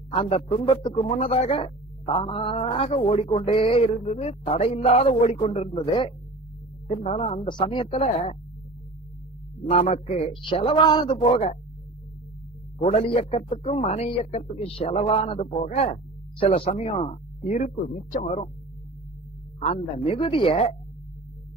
அந்த துன்பத்துக்கு முன்னதாக தானாக ஓடிக்கொண்டே இருந்தது தடையில்லாத ஓடிக்கொண்டிருந்தது. இருந்தாலும் அந்த சமயத்துல நமக்கு செலவானது போக உடல் இயக்கத்துக்கும் மன இயக்கத்துக்கும் செலவானது போக சில சமயம் இருப்பு மிச்சம் வரும். அந்த மிகுதிய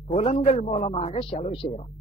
புலன்கள் மூலமாக செலவு செய்யறோம்.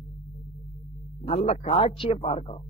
நல்ல காட்சியை பார்க்கிறோம்.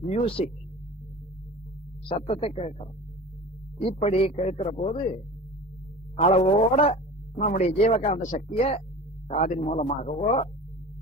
மியூசிக் சத்தத்தை கேட்கிறோம். இப்படி கேட்கிற போது அளவோட நம்முடைய ஜீவகாந்த சக்திய காதின் மூலமாகவோ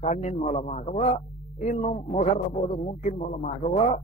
கண்ணின் மூலமாகவோ இன்னும் முகர்ற போது மூக்கின் மூலமாகவோ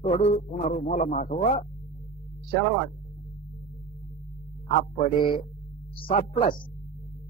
தொடு உணர்வு மூலமாகவோ செலவாகும் அப்படி சப்ளஸ்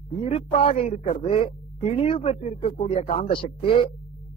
இருப்பாக இருக்கிறது திணிவு பெற்றிருக்கக்கூடிய காந்த சக்தி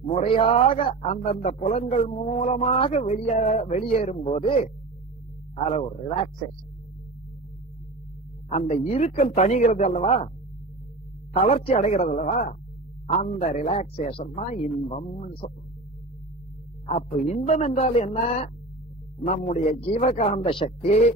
முறையாக அந்தந்த புலன்கள் மூலமாக வெளியே வெளியேறும் போது அதுல ஒரு ரிலாக்ஸேஷன் அந்த இறுக்கம் தணிகிறது அல்லவா? தளர்ச்சி அடைகிறது அல்லவா? அந்த ரிலாக்ஸேஷன் தான் இன்பம் சொல்றோம். அப்ப இன்பம் என்றால் என்ன? நம்முடைய ஜீவகாந்த சக்தி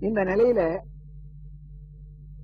இந்த நிலையில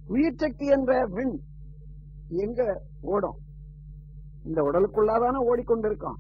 உயிர் சக்தி என்ற விண் எங்க ஓடும்? இந்த உடலுக்குள்ளாதானே ஓடிக்கொண்டிருக்கோம்.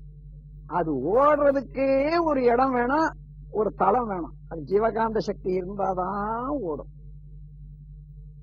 அது ஓடுறதுக்கே ஒரு இடம் வேணும் ஒரு தளம் வேணும் அது ஜீவகாந்த சக்தி இருந்தாதான் ஓடும்.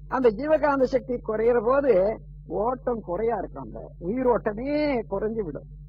அந்த ஜீவகாந்த சக்தி குறையிற போது ஓட்டம் குறையா இருக்கும். அந்த உயிரோட்டமே குறைஞ்சு விடும்.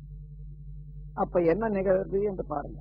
அப்ப என்ன நிகழ்வு என்று பாருங்க.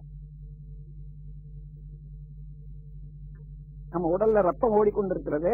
நம்ம உடல்ல ரத்தம் ஓடிக்கொண்டிருக்கிறது.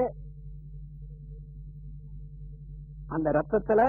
அந்த ரத்தத்துல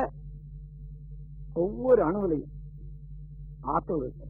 ஒவ்வொரு அணுவிலையும் ஆற்றல் இருக்கு.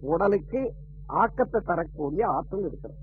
உடலுக்கு ஆக்கத்தை தரக்கூடிய ஆற்றல் இருக்கிறது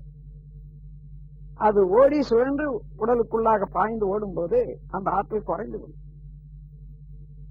அது ஓடி சுழன்று உடலுக்குள்ளாக பாய்ந்து ஓடும்போது அந்த ஆற்றல் குறைந்து விடும்.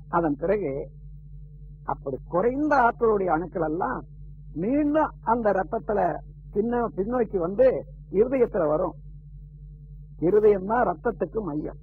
அதன் பிறகு அப்படி குறைந்த ஆற்றலுடைய அணுக்கள் எல்லாம் மீண்டும் அந்த ரத்தத்துல பின்ன பின்னோக்கி வந்து இருதயத்துல வரும். இருதயம் தான் ரத்தத்துக்கு மையம்.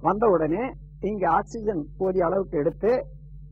வந்த உடனே இங்க ஆக்சிஜன் போதிய அளவுக்கு எடுத்து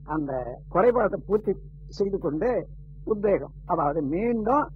அந்த குறைபாடத்தை பூர்த்தி செய்து கொண்டு உத்வேகம். அதாவது மீண்டும்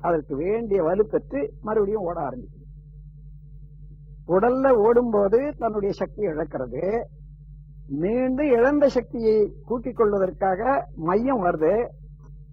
அதற்கு வேண்டிய வலுப்பெற்று மறுபடியும் ஓட ஆரம்பிக்கும். உடல்ல ஓடும்போது தன்னுடைய சக்தியை இழக்கிறது. மீண்டும் இழந்த சக்தியை கூட்டிக் கொள்வதற்காக மையம் வருது.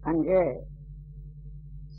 அங்கே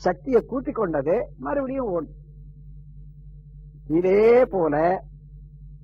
சக்தியை கூட்டிக் கொண்டது மறுபடியும் ஓடும் இதே போல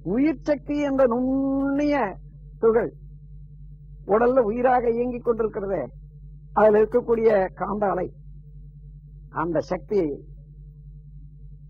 உயிர் சக்தி என்ற நுண்ணிய துகள் உடல்ல உயிராக இயங்கிக் கொண்டிருக்கிறது. அதுல இருக்கக்கூடிய காந்த அலை அந்த சக்தி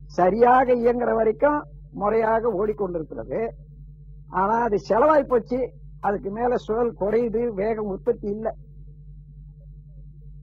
சரியாக இயங்குற வரைக்கும் முறையாக ஓடிக்கொண்டிருக்கிறது. ஆனா அது செலவாய் போச்சு. அதுக்கு மேல சுழல் குறையுது வேகம் உற்பத்தி இல்லை.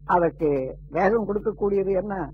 அதற்கு வேகம் கொடுக்கக்கூடியது என்ன?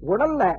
உடல்ல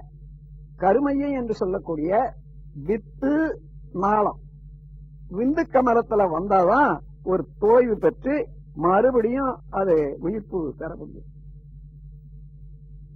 கருமையம் என்று சொல்லக்கூடிய வித்து நாளம் விந்து கமலத்துல வந்தாதான் ஒரு தோய்வு பெற்று மறுபடியும் அது உயிர்ப்பு பெற முடியும்.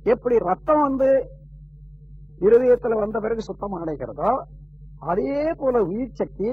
எப்படி ரத்தம் வந்து இருதயத்துல வந்த பிறகு சுத்தம் அடைகிறதோ அதே போல உயிர் சக்தி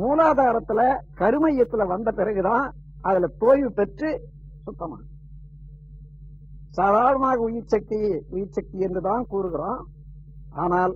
மூலாதாரத்துல கருமையத்துல வந்த பிறகுதான் அதுல தோய்வு பெற்று சுத்தமா சாதாரணமாக உயிர் சக்தி உயிர் சக்தி என்றுதான் கூறுகிறோம். ஆனால்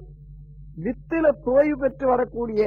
வித்துல தோய்வு பெற்று வரக்கூடிய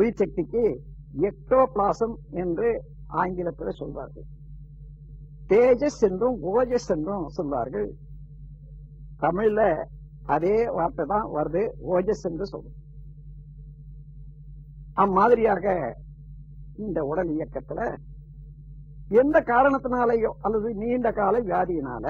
உயிர் சக்திக்கு எக்டோபிளாசம் என்று ஆங்கிலத்தில் சொல்வார்கள். தேஜஸ் என்றும் ஓஜஸ் என்றும் சொல்வார்கள். தமிழ்ல அதே வார்த்தை தான் வருது ஓஜஸ் என்று சொல்லும் அம்மாதிரியாக இந்த உடல் இயக்கத்துல எந்த காரணத்தினாலேயோ அல்லது நீண்ட கால வியாதியினால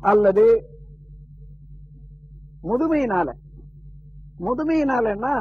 அல்லது முதுமையினால முதுமையினாலன்னா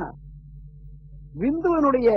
விந்துவனுடைய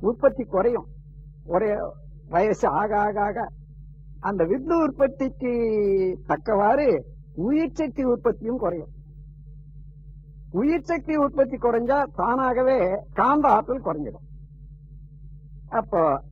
உற்பத்தி குறையும். ஒரே வயசு ஆக ஆக ஆக. அந்த விந்து உற்பத்திக்கு தக்கவாறு உயிர் சக்தி உற்பத்தியும் குறையும். உயிர் சக்தி உற்பத்தி குறைஞ்சா தானாகவே காந்த ஆற்றல் குறைஞ்சிடும். அப்போ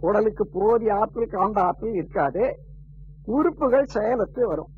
உடலுக்கு போதிய ஆற்றல் காந்த ஆற்றல் இருக்காது. உறுப்புகள் செயலுக்கு வரும்.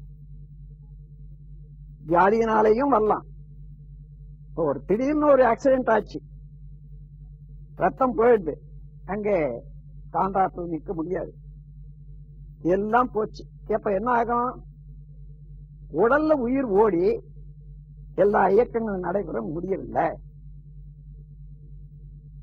வியாதியினாலேயும் வரலாம். ஒரு திடீர்னு ஒரு ஆக்சிடென்ட் ஆச்சு. ரத்தம் போயிடுது. அங்கே காந்தாற்றல் நிற்க முடியாது. எல்லாம் போச்சு. எப்ப என்ன ஆகும்? உடல்ல உயிர் ஓடி எல்லா இயக்கங்களும் நடைபெற முடியவில்லை.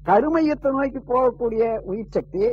கருமையத்தை நோக்கி போகக்கூடிய உயிர் சக்தி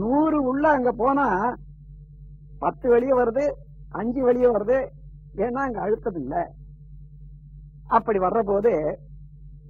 நூறு உள்ள அங்க போனா பத்து வெளியே வருது அஞ்சு வெளியே வருது ஏன்னா அங்க அழுத்தம் இல்லை. அப்படி வர்ற போது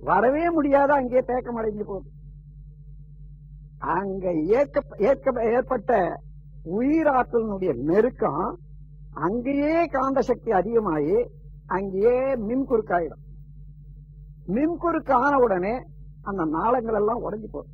வரவே முடியாத அங்கே தேக்கம் அடைஞ்சு போகுது. அங்க ஏற்க ஏற்க ஏற்பட்ட உயிராற்றலினுடைய நெருக்கம் அங்கேயே காந்த சக்தி அதிகமாகி அங்கேயே மின் மின்குறுக்கு ஆன உடனே அந்த நாளங்கள் எல்லாம் உடஞ்சி போகும்.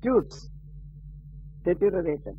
டியூப்ஸ் டெட்டிரேஷன்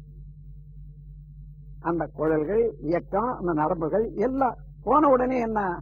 அந்த குழல்கள் இயக்கம் அந்த நரம்புகள் எல்லாம் போன உடனே என்ன?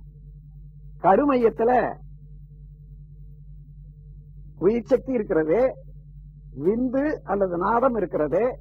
கருமையத்துல உயிர் சக்தி இருக்கிறது விந்து அல்லது நாதம் இருக்கிறது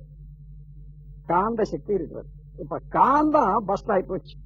காந்த சக்தி இருக்கிறது. இப்ப காந்தம் பஸ்ட் ஆகி போச்சு.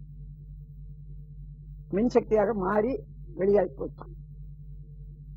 மின்சக்தியாக மாறி வெளியாகி போச்சு.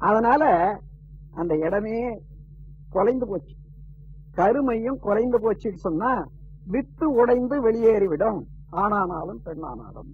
அதனால அந்த இடமே குலைந்து போச்சு. கருமையும் குறைந்து போச்சுன்னு சொன்னா வித்து உடைந்து வெளியேறிவிடும். ஆணானாலும் பெண்ணானாலும்.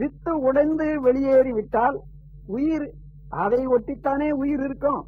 வித்து உடைந்து வெளியேறி விட்டால் உயிர் அதை ஒட்டித்தானே உயிர் இருக்கும்.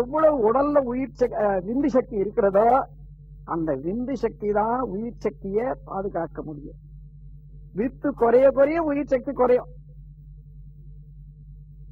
எவ்வளவு உடல்ல உயிர் விந்து சக்தி இருக்கிறதோ அந்த விந்து சக்தி தான் உயிர் சக்தியை பாதுகாக்க முடியும். வித்து குறைய குறைய உயிர் சக்தி குறையும்.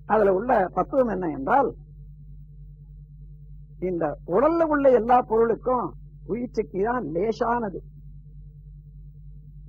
அதுல உள்ள தத்துவம் என்ன என்றால் இந்த உடல்ல உள்ள எல்லா பொருளுக்கும் உயிர் சக்தி தான் லேசானது.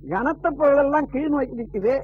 கனத்த பொருள் எல்லாம் கீழ் நோக்கி நிற்குது.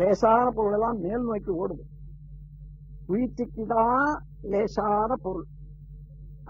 லேசான பொருள் எல்லாம் மேல் நோக்கி ஓடுது. உயிர் சக்தி தான் லேசான பொருள்.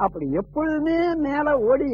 அப்படி எப்பொழுதுமே மேல ஓடி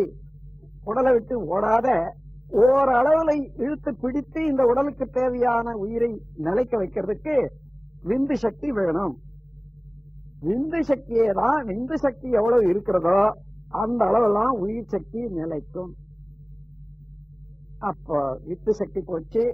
உடலை விட்டு ஓடாத ஓரளவுல இழுத்து பிடித்து இந்த உடலுக்கு தேவையான உயிரை நிலைக்க வைக்கிறதுக்கு விந்து சக்தி வேணும். விந்து சக்தியே தான் விந்து சக்தி எவ்வளவு இருக்கிறதோ அந்த அளவெல்லாம் உயிர் சக்தி நிலைக்கும். அப்போ வித்து சக்தி போச்சு.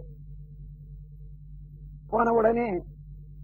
போன உடனே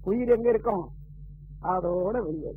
உயிர் எங்க இருக்கும்? அதோட வெளியே.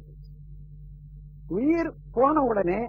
உயிர் போன உடனே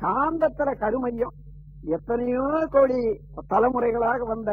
காந்தத்துல கருமையம் எத்தனையோ கோடி தலைமுறைகளாக வந்த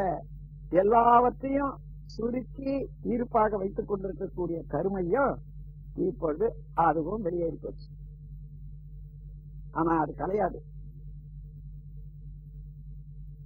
எல்லாவற்றையும் சுருக்கி ஈர்ப்பாக வைத்துக் கொண்டிருக்கக்கூடிய கருமையம் இப்பொழுது அதுவும் வெளியேறி போச்சு ஆனா அது கலையாது.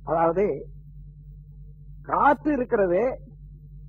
அதாவது காற்று இருக்கிறது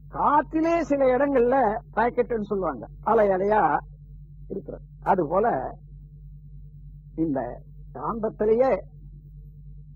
காற்றிலே சில இடங்கள்ல பாக்கெட்னு சொல்லுவாங்க. அலை அலையா இருக்கிறது. அது போல இந்த காந்தத்திலேயே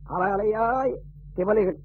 அலை அலையாய் திவலைகள்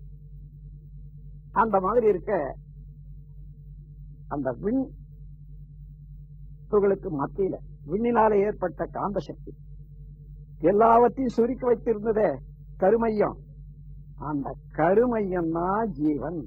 அந்த மாதிரி இருக்க அந்த விண் துகளுக்கு மத்தியில விண்ணினால ஏற்பட்ட காந்த சக்தி. எல்லாவற்றையும் சுருக்கி வைத்திருந்ததே கருமையம். அந்த கருமையம் தான் ஜீவன்.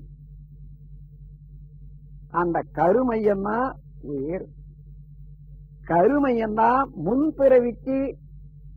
அந்த கருமையம் தான் உயிர். கருமையம் தான் முன்பிறவிக்கு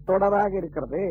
தொடராக இருக்கிறது.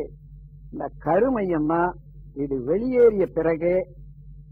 இந்த கருமையம் தான் இது வெளியேறிய பிறகு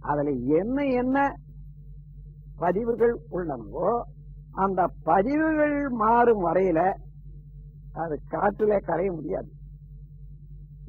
அதுல என்ன என்ன பதிவுகள் உள்ளனவோ அந்த பதிவுகள் மாறும் வரையில அது காற்றிலே கரைய முடியாது.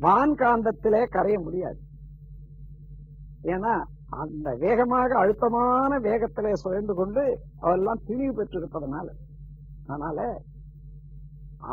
வான்காந்தத்திலே கரைய முடியாது. ஏன்னா அந்த வேகமாக அழுத்தமான வேகத்திலே சுழந்து கொண்டு அவெல்லாம் திணிவு பெற்றிருப்பதனால. அதனால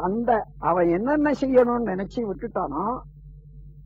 அந்த அவன் என்னென்ன செய்யணும்னு நினைச்சு விட்டுட்டானோ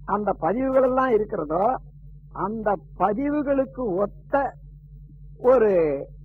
அந்த பதிவுகள் எல்லாம் இருக்கிறதோ அந்த பதிவுகளுக்கு ஒத்த ஒரு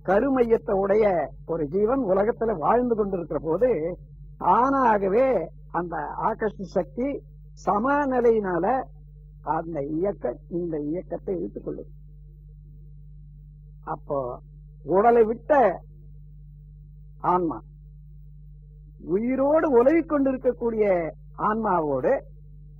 கருமையத்தை உடைய ஒரு ஜீவன் உலகத்துல வாழ்ந்து கொண்டிருக்கிற போது தானாகவே அந்த ஆகர்ஷ சக்தி சமநிலையினால அந்த இயக்க இந்த இயக்கத்தை இழுத்துக்கொள்ளும் அப்போ உடலை விட்ட ஆன்மா உயிரோடு உலவிக் கொண்டிருக்கக்கூடிய ஆன்மாவோடு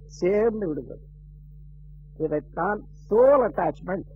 சேர்ந்து விடுவது இதைத்தான் சோல் அட்டாச்மெண்ட்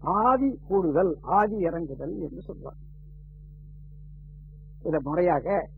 ஆதி கூடுதல் ஆதி இறங்குதல் என்று சொல்வார். இதை முறையாக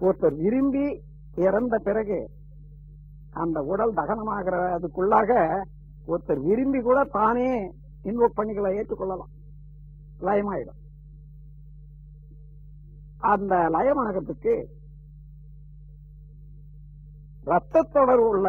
ஒருத்தர் விரும்பி இறந்த பிறகு அந்த உடல் தகனமாகிறதுக்குள்ளாக ஒருத்தர் விரும்பி கூட தானே இன்வோக் பண்ணிகளை ஏற்றுக்கொள்ளலாம். லயமாயிடும். அந்த லயமாகத்துக்கு ரத்த தொடர்பு உள்ள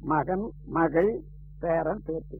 மகன் மகள் பேரன் பேத்தி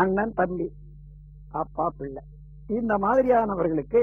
அண்ணன் தம்பி அப்பா பிள்ளை. இந்த மாதிரியானவர்களுக்கு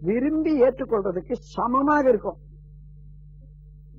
விரும்பி ஏற்றுக்கொள்றதுக்கு சமமாக இருக்கும்.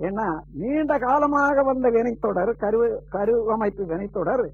ஏன்னா நீண்ட காலமாக வந்த வினைத்தொடர் கரு கருவமைப்பு வினைத்தொடர்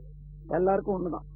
எல்லாருக்கும் ஒண்ணுதான்.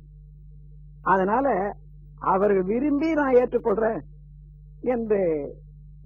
அதனால அவர்கள் விரும்பி நான் ஏற்றுக்கொள்றேன். என்று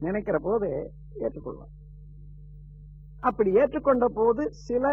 நினைக்கிற போது ஏற்றுக்கொள்வார் அப்படி ஏற்றுக்கொண்ட போது சில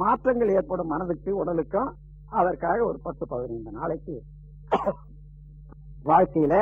மாற்றங்கள் ஏற்படும் மனதுக்கு உடலுக்கும். அதற்காக ஒரு பத்து பதினைந்து நாளைக்கு வாழ்க்கையில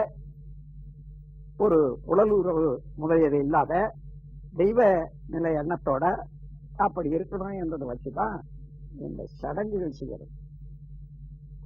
ஒரு உடல் உறவு முதலியது இல்லாத தெய்வ நிலை எண்ணத்தோட அப்படி இருக்கணும் என்றதை வச்சுதான் இந்த சடங்குகள் செய்யறது.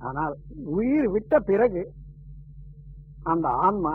ஆனால் உயிர் விட்ட பிறகு அந்த ஆன்மா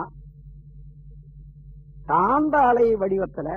காந்த அலை வடிவத்துல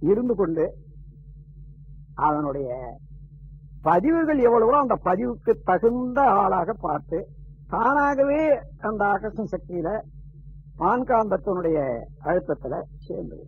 இருந்து கொண்டு அதனுடைய பதிவுகள் எவ்வளவோ அந்த பதிவுக்கு தகுந்த ஆளாக பார்த்து தானாகவே அந்த ஆகர்ஷன் சக்தியில வான்காந்தத்தினுடைய அழுத்தத்துல சேர்ந்தது.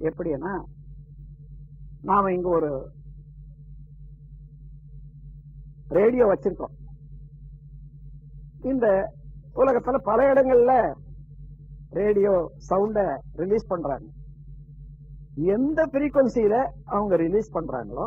எப்படின்னா நாம இங்க ஒரு ரேடியோ வச்சிருக்கோம். இந்த உலகத்துல பல இடங்கள்ல ரேடியோ சவுண்ட ரிலீஸ் பண்றாங்க. எந்த பிரீக்வன்சியில அவங்க ரிலீஸ் பண்றாங்களோ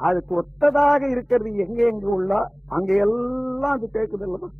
அதுக்கு ஒத்ததாக இருக்கிறது எங்க எங்க உள்ள அங்க எல்லாம் அது கேட்குது இல்லமா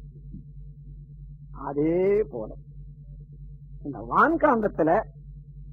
அதே போல இந்த வான்காந்தத்துல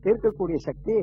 இருக்கக்கூடிய சக்தி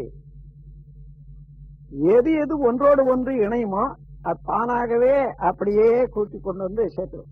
எது எது ஒன்றோடு ஒன்று இணையுமோ அது தானாகவே அப்படியே கூட்டி கொண்டு வந்து சேர்த்துடும்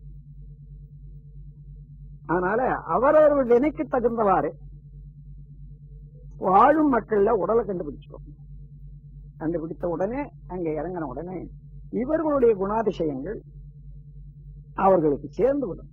அதனால அவரவர்கள் நினைக்கு தகுந்தவாறு வாழும் மக்கள்ல உடலை கண்டுபிடிச்சிடும் கண்டுபிடித்த உடனே அங்க இறங்கின உடனே இவர்களுடைய குணாதிசயங்கள் அவர்களுக்கு சேர்ந்து விடும்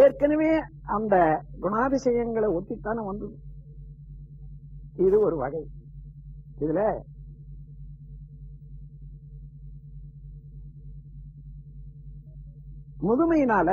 ஏற்கனவே அந்த குணாதிசயங்களை ஒத்தித்தானே வந்தது. இது ஒரு வகை. இதுல முதுமையினால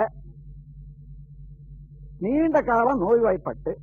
நீண்ட காலம் நோய்வாய்ப்பட்டு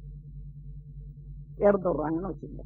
இறந்துடுறாங்கன்னு வச்சுங்க.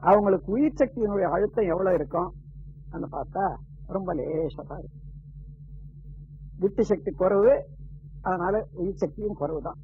அவங்களுக்கு உயிர் சக்தியினுடைய அழுத்தம் எவ்வளவு இருக்கும்? அந்த பார்த்தா ரொம்ப லேசதா இருக்கும். விட்டு சக்தி குறைவு அதனால உயிர் சக்தியும் குறைவுதான்.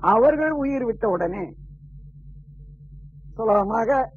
அவர்கள் உயிர் விட்ட உடனே சுலபமாக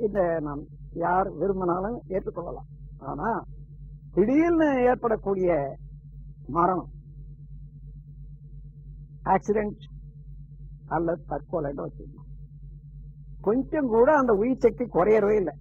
இந்த நாம் யார் விரும்பினாலும் ஏற்றுக்கொள்ளலாம். ஆனா திடீர்னு ஏற்படக்கூடிய மரணம் ஆக்சிடென்ட் அல்லது தற்கொலைன்னு வச்சுக்கணும் கொஞ்சம் கூட அந்த உயிர் சக்தி குறையறவே இல்லை.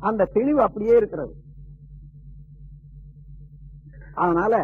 அந்த தெளிவு அப்படியே இருக்கிறது. அதனால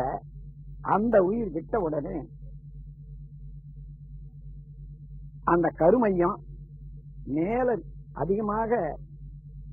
அந்த உயிர் விட்ட உடனே அந்த கருமையம் மேல அதிகமாக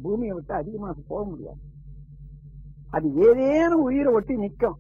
பூமியை விட்டு அதிகமாக போக முடியாது. அது ஏதேனும் உயிரை ஒட்டி நிற்கும்.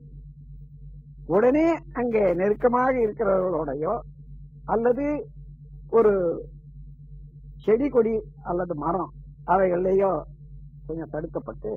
உடனே அங்கே நெருக்கமாக இருக்கிறவர்களோடையோ அல்லது ஒரு செடி கொடி அல்லது மரம் அவைகள்லயோ கொஞ்சம் தடுக்கப்பட்டு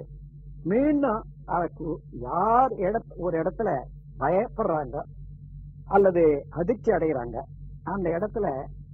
மீண்டும் அதற்கு யார் இட ஒரு இடத்துல பயப்படுறாங்க அல்லது அதிர்ச்சி அடைகிறாங்க அந்த இடத்துல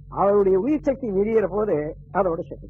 அவருடைய உயிர் சக்தி விரிகிற போது அதோட சக்தி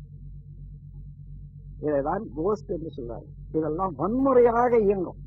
இதைதான் கோஸ்ட் என்று சொல்றாரு இதெல்லாம் வன்முறையாக இயங்கும்.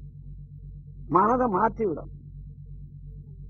மனதை மாற்றிவிடும்.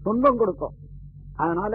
துன்பம் கொடுக்கும். அதனால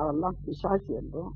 அதெல்லாம் பிசாசி என்றும்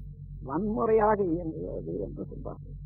வன்முறையாக இயங்குகிறது என்று சொல்வார்கள்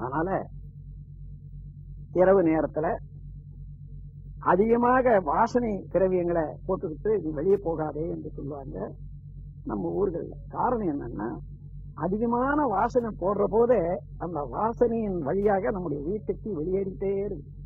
அதனால இரவு நேரத்துல அதிகமாக வாசனை திரவியங்களை போட்டுக்கிட்டு இது வெளியே போகாதே என்று சொல்லுவாங்க நம்ம ஊர்கள்ல. காரணம் என்னன்னா அதிகமான வாசனை போடுற போதே அந்த வாசனையின் வழியாக நம்முடைய வீட்டுக்கு வெளியேறிட்டே இருக்கு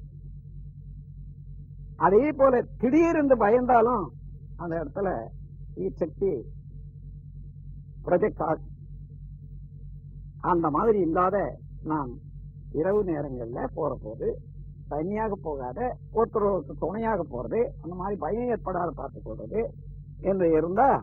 அதே போல திடீரென்று பயந்தாலும் அந்த இடத்துல சக்தி ப்ரொஜெக்ட் ஆகும். அந்த மாதிரி இல்லாத நாம் இரவு நேரங்களில் போகிற போது தனியாக போகாத ஒருத்தருக்கு துணையாக போறது அந்த மாதிரி பயம் ஏற்படாத பார்த்துக்கொள்வது என்று இருந்தால்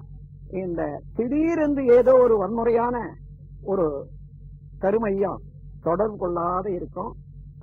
இந்த திடீரென்று ஏதோ ஒரு வன்முறையான ஒரு கருமையம் தொடர்பு கொள்ளாத இருக்கும்.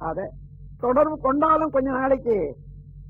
அதை தொடர்பு கொண்டாலும் கொஞ்ச நாளைக்கு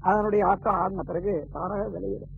அதனுடைய ஆட்டம் ஆடின பிறகு தானாக விளையிடும்.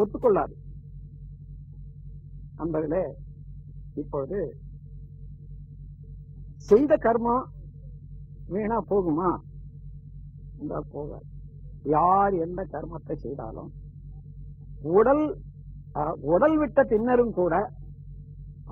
ஒத்துக்கொள்ளாது. அன்பர்களே இப்பொழுது செய்த கர்மம் வீணா போகுமா? என்றால் போகாது. யார் எந்த கர்மத்தை செய்தாலும் உடல் உடல் விட்ட பின்னரும் கூட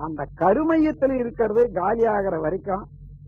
அந்த கருமையத்தில் இருக்கிறது காலியாகிற வரைக்கும்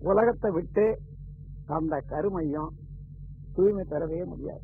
உலகத்தை விட்டு அந்த கருமையம் தூய்மை பெறவே முடியாது.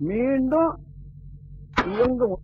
மீண்டும் இயங்கும்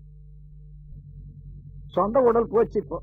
சொந்த உடல் போச்சு இப்போ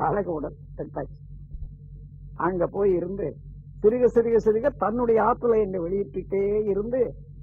அழகு உடல் செத்தாச்சு அங்க போய் இருந்து சிறுக சிறுக சிறுக தன்னுடைய ஆற்றலை என்னை வெளியிட்டுட்டே இருந்து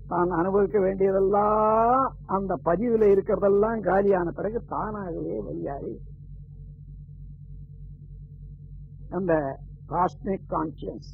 தான் அனுபவிக்க வேண்டியதெல்லாம் அந்த பதிவுல இருக்கிறதெல்லாம் காலியான பிறகு தானாகவே வெளியாகி அந்த காஸ்மிக் கான்சியன்ஸ்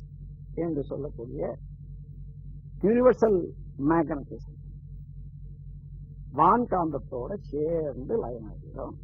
என்று சொல்லக்கூடிய யூனிவர்சல் மேக்னட்டிசம் வான்காந்தத்தோட சேர்ந்து லயமாகிறோம்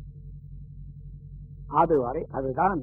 அதுவரை அதுதான்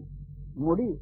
முடி.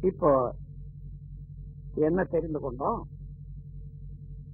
இப்போ என்ன தெரிந்து கொண்டோம்?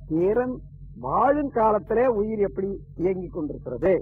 இறன் வாழும் காலத்திலே உயிர் எப்படி இயங்கிக் கொண்டிருக்கிறது?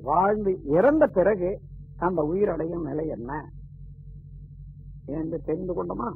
வாழ்ந்து இறந்த பிறகு அந்த உயிர் அடையும் நிலை என்ன? என்று தெரிந்து கொண்டோமா?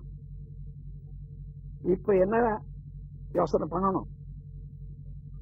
இப்ப என்ன யோசனை பண்ணணும்?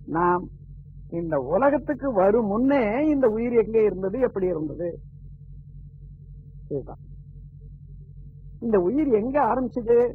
நாம் இந்த உலகத்துக்கு வரும் முன்னே இந்த உயிர் எங்கே இருந்தது எப்படி இருந்தது? இதுதான். இந்த உயிர் எங்க ஆரம்பிச்சது?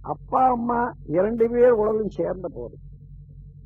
அப்பா அம்மா இரண்டு பேர் உலகம் சேர்ந்த போது.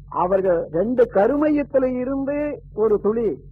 அவர்கள் ரெண்டு கருமையத்தில் இருந்து ஒரு துளி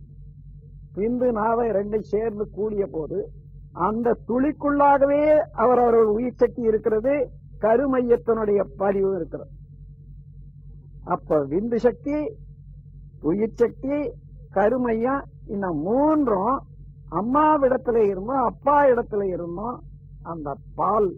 பிந்து நாவை ரெண்டை சேர்ந்து கூடிய போது அந்த துளிக்குள்ளாகவே அவர் அவர்கள் உயிர் சக்தி இருக்கிறது கருமையத்தினுடைய பதிவு இருக்கிறது. அப்ப விந்து சக்தி உயிர் சக்தி கருமையம் இந்த மூன்றும் அம்மாவிடத்துல இருந்தோம் அப்பா இடத்துல இருந்தோம். அந்த பால்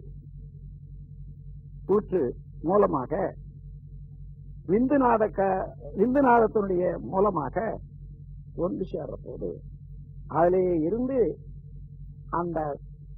பூச்சு மூலமாக விந்துநாத க விந்துநாதத்தினுடைய மூலமாக ஒன்று சேர்ற போது அதிலே இருந்து அந்த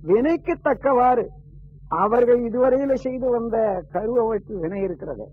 வினைக்கு தக்கவாறு அவர்கள் இதுவரையில செய்து வந்த கருவமைப்பு வினை இருக்கிறது.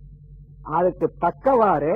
அதுக்கு தக்கவாறு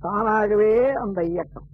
தானாகவே அந்த இயக்கம்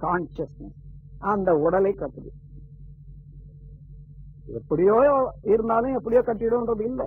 கான்சியஸ்னஸ் அந்த உடலை கட்டுது. எப்படியோ இருந்தாலும் எப்படியோ கட்டிடும்ன்றது இல்லை.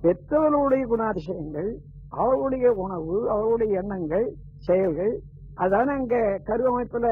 பெற்றவர்களுடைய குணாதிசயங்கள் அவருடைய உணவு அவருடைய எண்ணங்கள் செயல்கள் அதான அங்க கருவமைப்புல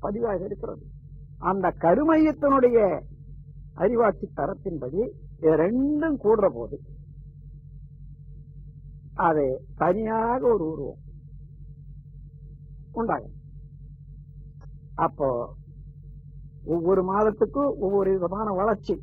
பதிவாக இருக்கிறது. அந்த கருமையத்தினுடைய அறிவாட்சி தரத்தின்படி இது ரெண்டும் கூடுற போது அது தனியாக ஒரு உருவம் உண்டாகும். அப்போ ஒவ்வொரு மாதத்துக்கும் ஒவ்வொரு விதமான வளர்ச்சி.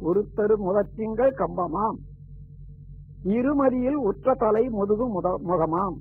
ஒருத்தரு முதற்றிங்கள் கம்பமாம். இருமதியில் உற்ற தலை முதுகு முத- முகமாம்.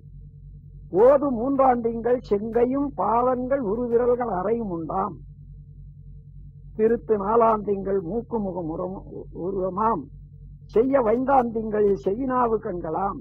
ஓது மூன்றாண்டிங்கள் செங்கையும் பாதங்கள் உருவிரல்கள் அறையும் உண்டாம். திருத்து நாலாந்திங்கள் மூக்கு முகம் உருவமாம். செய்ய வைந்தாந்திங்கள் செய்யினாவு கண்களாம்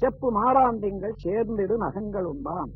செப்பு மாறாந்திங்கள் சேர்ந்திடு நகங்கள் உண்டாம்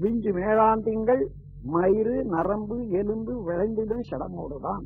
விஞ்சு மேலாந்திங்கள் மயிறு நரம்பு எலும்பு விளைந்திடும் சடமோடுதான்.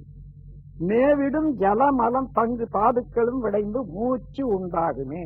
மேவிடும் ஜலமலம் தங்கு தாதுக்களும் விளைந்து மூச்சு உண்டாகுமே.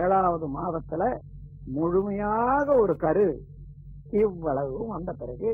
ஏழாவது மாதத்துல முழுமையாக ஒரு கரு இவ்வளவும் வந்த பிறகு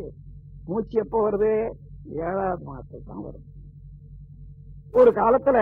மூச்சு எப்போ வருது? ஏழாவது மாதத்துக்கு தான் வரும். ஒரு காலத்துல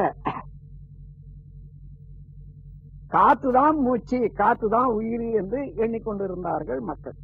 காத்துதான் மூச்சு காத்துதான் உயிர் என்று எண்ணிக்கொண்டிருந்தார்கள் மக்கள்.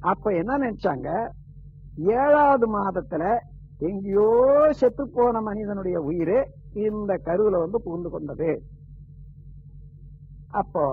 அப்ப என்ன நினைச்சாங்க? ஏழாவது மாதத்துல எங்கேயோ செத்து போன மனிதனுடைய உயிர் இந்த கருவில வந்து புகுந்து கொண்டது. அப்போ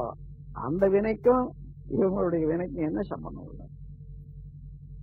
அந்த வினைக்கும் இவங்களுடைய வினைக்கும் என்ன சம்பந்தம் இல்லை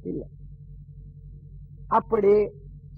இல்ல. அப்படி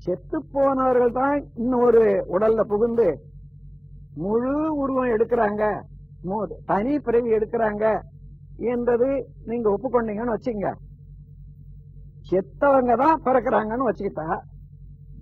செத்து போனவர்கள் தான் இன்னொரு உடல்ல புகுந்து முழு உருவம் எடுக்கிறாங்க. தனி பிறவி எடுக்கிறாங்க என்றது நீங்க ஒப்புக்கொண்டீங்கன்னு வச்சுங்க செத்தவங்க தான் பிறக்கிறாங்கன்னு வச்சுக்கிட்டா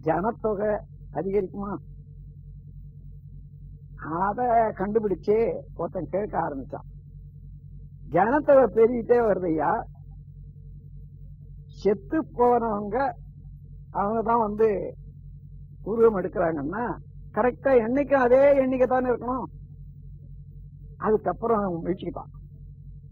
ஜனத்தொகை அதிகரிக்குமா? அத கண்டுபிடிச்சு ஒருத்தன் கேட்க ஆரம்பிச்சான். ஜனத்தொகை பெருகிட்டே வருதுய்யா செத்து போனவங்க அவங்க தான் வந்து உருவம் எடுக்கிறாங்கன்னா கரெக்டா என்னைக்கும் அதே எண்ணிக்கை தானே இருக்கணும். அதுக்கப்புறம் அவன் முயற்சிக்கிட்டான்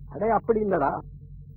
அடே அப்படி இல்லடா.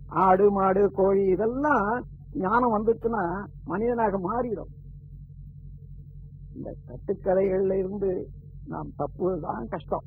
ஆடு மாடு கோழி இதெல்லாம் ஞானம் வந்துச்சுன்னா மனிதனாக மாறிடும். இந்த கட்டுக்கதைகள்ல இருந்து நாம் தப்புவதுதான் கஷ்டம்.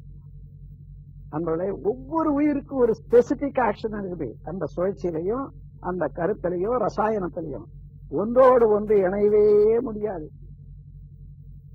நம்மளே ஒவ்வொரு உயிருக்கும் ஒரு ஸ்பெசிபிக் ஆக்ஷன் இருக்குது. அந்த சுழற்சியிலையும் அந்த கருத்திலையும் ரசாயனத்திலையும். ஒன்றோடு ஒன்று இணையவே முடியாது.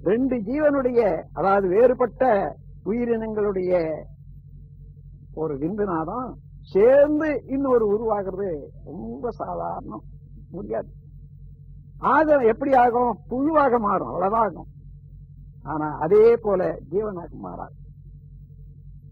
ரெண்டு ஜீவனுடைய அதாவது வேறுபட்ட உயிரினங்களுடைய ஒரு விந்துனாதான் சேர்ந்து இன்னொரு உருவாகிறது. ரொம்ப சாதாரணம். முடியாது. ஆக எப்படி ஆகும்? புழுவாக மாறும். அவ்வளவுதான் ஆகும் ஆனா அதே போல ஜீவனாக மாறாது.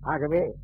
ஆகவே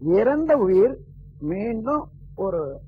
இறந்த உயிர் மீண்டும் ஒரு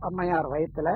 அம்மையார் வயத்துல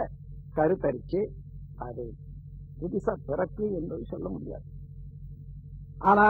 கருத்தரிச்சு அது புதுசா பிறக்கு என்று சொல்ல முடியாது. ஆனா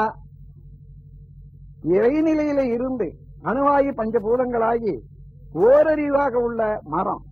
இறைநிலையில இருந்து அணுவாகி பஞ்சபூதங்களாகி ஓரறிவாக உள்ள மரம்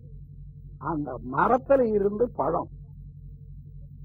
அந்த மரத்துல இருந்து பழம்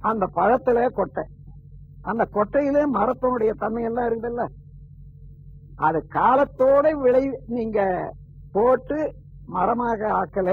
அந்த பழத்துல கொட்டை. அந்த கொட்டையிலே மரத்தினுடைய தன்மை எல்லாம் இருக்குல்ல அது காலத்தோட விளை நீங்க போட்டு மரமாக ஆக்கல.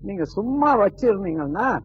நீங்க சும்மா வச்சிருந்தீங்கன்னா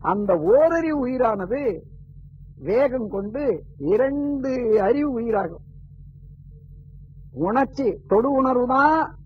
அந்த ஓரறிவு உயிரானது வேகம் கொண்டு இரண்டு அறிவு உயிராகும். உணர்ச்சி தொடு உணர்வு தான்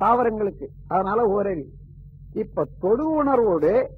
தாவரங்களுக்கு அதனால ஓரறிவு. இப்ப தொடு உணர்வோடு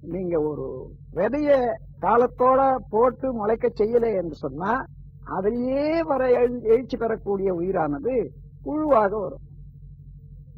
நீங்க ஒரு விதைய காலத்தோட போட்டு முளைக்க செய்யல என்று சொன்னா அதிலேயே வர எழு- எழுச்சி பெறக்கூடிய உயிரானது புழுவாக வரும்.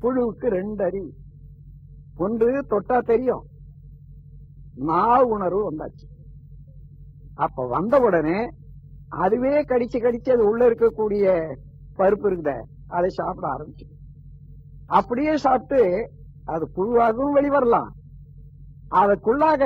புழுவுக்கு ரெண்டு அறிவு. ஒன்று தொட்டா தெரியும். நா உணர்வு வந்தாச்சு. அப்ப வந்த உடனே அதுவே கடிச்சு கடிச்சு அது உள்ள இருக்கக்கூடிய பருப்பு இருக்குத அதை சாப்பிட ஆரம்பிச்சு அப்படியே சாப்பிட்டு அது புழுவாகவும் வெளிவரலாம். அதுக்குள்ளாக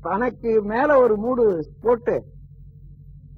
தனக்கு மேல ஒரு மூடு போட்டு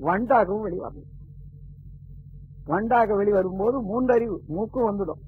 வண்டாகவும் வெளிவரலாம் வண்டாக வெளிவரும்போது மூன்று அறிவு மூக்கும் வந்துடும்.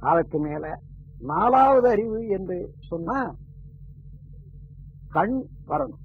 அதற்கு மேல நாலாவது அறிவு என்று சொன்னா கண் வரணும்.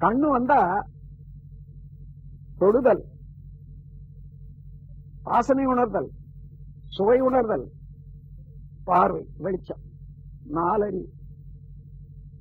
கண்ணு வந்தா தொடுதல் வாசனை உணர்தல் சுவை உணர்தல் பார்வை வெளிச்சம். நாலறிவு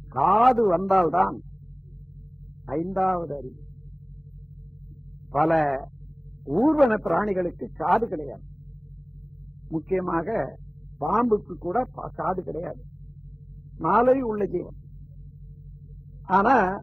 காது வந்தால்தான் ஐந்தாவது அறிவு. பல ஊர்வன பிராணிகளுக்கு காது கிடையாது. முக்கியமாக பாம்புக்கு கூட பா- காது கிடையாது. நாலறிவு உள்ள ஜீவன். ஆனா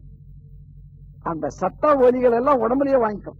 அந்த சத்த ஒலிகள் எல்லாம் உடம்புலயே வாங்கிக்கும்.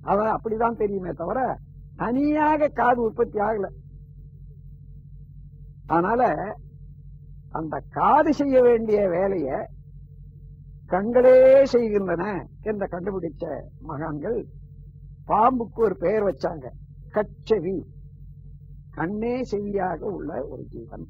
அவன் அப்படிதான் தெரியுமே தவிர தனியாக காது உற்பத்தி ஆகல. அதனால அந்த காது செய்ய வேண்டிய வேலைய கண்களே செய்கின்றன என்று கண்டுபிடிச்ச மகான்கள் பாம்புக்கு ஒரு பெயர் வச்சாங்க. கச்சவி கண்ணே செவியாக உள்ள ஒரு ஜீவன்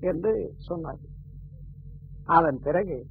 என்று சொன்னார். அதன் பிறகு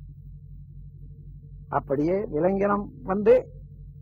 அப்படியே விலங்கினம் வந்து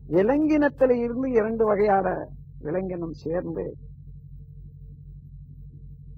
விலங்கினத்தில் இருந்து இரண்டு வகையான விலங்கினம் சேர்ந்து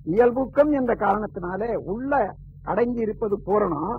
இயல்புக்கம் என்ற காரணத்தினாலே உள்ள அடங்கி இருப்பது பூரணம்.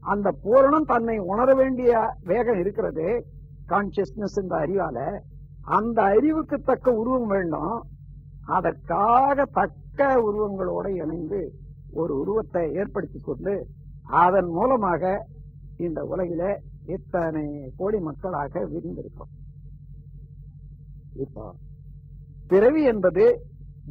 அந்த பூரணம் தன்னை உணர வேண்டிய வேகம் இருக்கிறது கான்சியஸ்னஸ் என்ற அறிவால. அந்த அறிவுக்கு தக்க உருவம் வேண்டும். அதற்காக தக்க உருவங்களோட இணைந்து ஒரு உருவத்தை ஏற்படுத்தி கொண்டு அதன் மூலமாக இந்த உலகில இத்தனை கோடி மக்களாக விரிந்திருக்கும். இப்போ பிறவி என்பது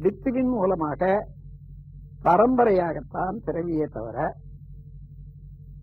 வித்துவின் மூலமாக பரம்பரையாகத்தான் பிறவியே தவிர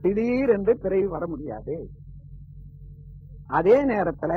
திடீரென்று பிறவி வர முடியாது. அதே நேரத்துல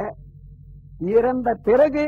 இறந்த பிறகு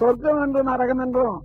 சொர்க்கம் என்றும் நரகம் என்றும்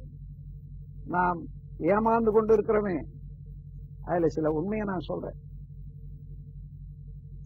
நாம் ஏமாந்து கொண்டு இருக்கிறோமே அதுல சில உண்மையை நான் சொல்றேன்.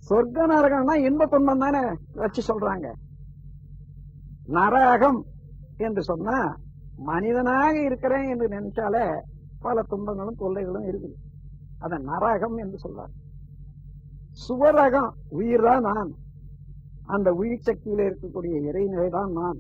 சொர்க்க நரகம்னா இன்ப துன்பம் தானே வச்சு சொல்றாங்க. நரகம் என்று சொன்னா மனிதனாக இருக்கிறேன் என்று நினைச்சாலே பல துன்பங்களும் தொல்லைகளும் இருக்குது. அத நரகம் என்று சொல்றாங்க. சுவரகம் உயிர் தான் நான். அந்த உயிர் சக்தியில இருக்கக்கூடிய இறைநிலை தான் நான்.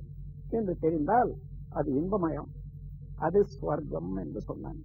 என்று தெரிந்தால் அது இன்பமயம். அது ஸ்வர்க்கம் என்று சொன்னாங்க.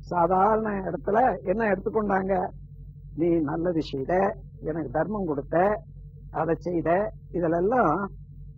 சாதாரண இடத்துல என்ன எடுத்துக்கொண்டாங்க? நீ நல்லது செய்த எனக்கு தர்மம் கொடுத்த அதை செய்த இதிலெல்லாம்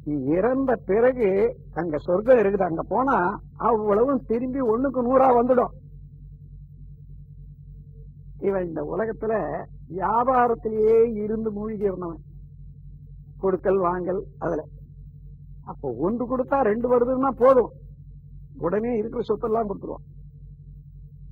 நீ இறந்த பிறகு அங்க சொர்க்கம் இருக்குது அங்க போனா அவ்வளவும் திரும்பி ஒண்ணுக்கு நூறா வந்துடும். இவன் இந்த உலகத்துல வியாபாரத்திலேயே இருந்து மூழ்கி இருந்தவன். கொடுக்கல் வாங்கல் அதுல அப்போ ஒன்று கொடுத்தா ரெண்டு வருதுன்னா போதும். உடனே இருக்கிற சொத்தெல்லாம் கொடுத்துருவோம்.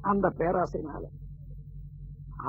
அந்த பேராசைனால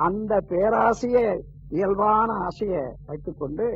அந்த பேராசைய இயல்பான ஆசையை வைத்துக்கொண்டு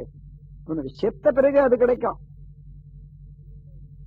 உனக்கு செத்த பிறகு அது கிடைக்கும்.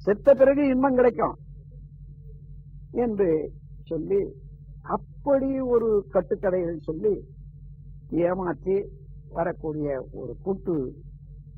செத்த பிறகு இன்பம் கிடைக்கும். என்று சொல்லி அப்படி ஒரு கட்டுக்கதைகள் சொல்லி ஏமாற்றி வரக்கூடிய ஒரு கூட்டு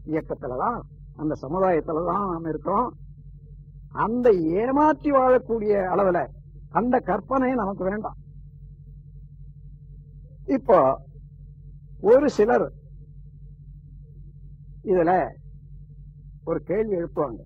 இயக்கத்துலதான் அந்த சமுதாயத்துலதான் நாம் இருக்கிறோம் அந்த ஏமாற்றி வாழக்கூடிய அளவுல அந்த கற்பனை நமக்கு வேண்டாம். இப்போ ஒரு சிலர் இதுல ஒரு கேள்வி எழுப்புவாங்க.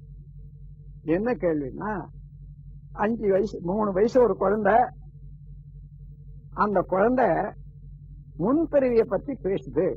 என்ன கேள்வின்னா அஞ்சு வயசு மூணு வயசு ஒரு குழந்தை அந்த குழந்தை முன்பிறவிய பத்தி பேசுது.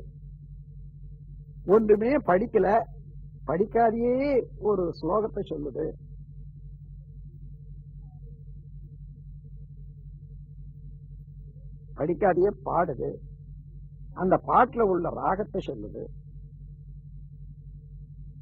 ஒன்றுமே படிக்கல படிக்காதையே ஒரு ஸ்லோகத்தை சொல்லுது. படிக்காதையே பாடுது. அந்த பாட்டுல உள்ள ராகத்தை சொல்லுது.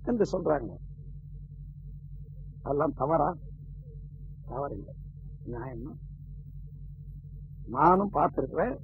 என்று சொல்றாங்க. அதெல்லாம் தவறா? தவறில்லை. நியாயம்? நானும் பார்த்திருக்கிறேன்.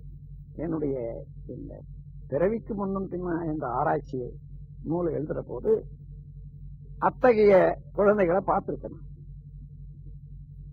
என்னுடைய இந்த பிறவிக்கு முன்னும் பின்ன இந்த ஆராய்ச்சியை நூல் எழுதுற போது அத்தகைய குழந்தைகளை பார்த்திருக்கணும்.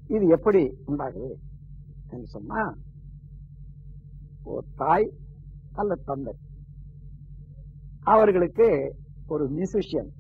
இது எப்படி உண்டாகுது என்று சொன்னா ஒரு தாய் அல்ல தந்தை. அவர்களுக்கு ஒரு மியூசிஷியன்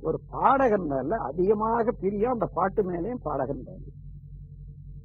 ஒரு பாடகன் மேல அதிகமாக பிரியம் அந்த பாட்டு மேலேயும் பாடகன் மேலே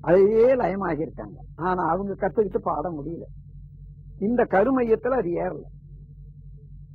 அதையே லயமாகி இருக்காங்க. ஆனா அவங்க கத்துக்கிட்டு பாட முடியல. இந்த கருமையத்துல அது ஏறல.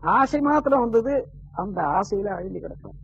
ஆசை மாத்திரம் வந்தது அந்த ஆசையில அழிந்து கிடக்கும்.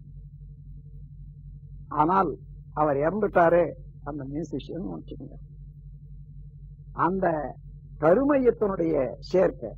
ஆனால் அவர் இறந்துட்டாரு அந்த மியூசிஷியன் வச்சுக்கோங்க அந்த கருமையத்தினுடைய சேர்க்கை.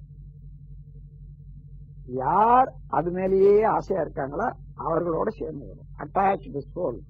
யார் அது மேலேயே ஆசையா இருக்காங்களோ அவர்களோட சேர்ந்து வரும். அட்டாச் சோல்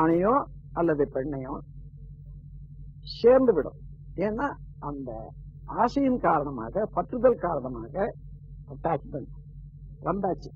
ஆணையோ அல்லது பெண்ணையோ சேர்ந்து விடும். ஏன்னா அந்த ஆசையின் காரணமாக பற்றுதல் காரணமாக அட்டாச்மெண்ட் வந்தாச்சு.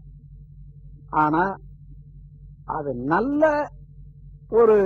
ஆனா அது நல்ல ஒரு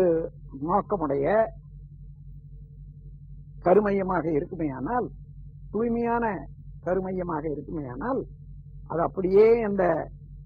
நோக்கமுடைய கருமையமாக இருக்குமேயானால் தூய்மையான கருமையமாக இருக்குமேயானால் அது அப்படியே அந்த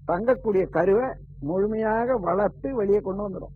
தங்கக்கூடிய கருவை முழுமையாக வளர்த்து வெளியே கொண்டு வந்துடும்.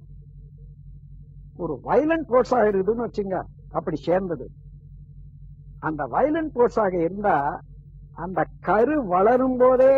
ஒரு வயலண்ட் போர்ஸ் ஆகிருதுன்னு வச்சுங்க அப்படி சேர்ந்தது. அந்த வயலண்ட் போர்ஸ் ஆக இருந்தா அந்த கரு வளரும் போதே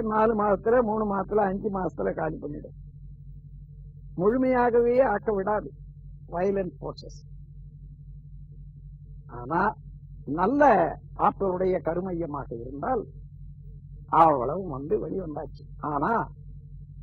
நாலு மாசத்துல மூணு மாசத்துல அஞ்சு மாசத்துல காலி பண்ணிடும். முழுமையாகவே ஆக்க விடாது. வயலண்ட் போர்சஸ் ஆனா நல்ல ஆற்றலுடைய கருமையமாக இருந்தால் அவ்வளவும் வந்து வெளிவந்தாச்சு. ஆனா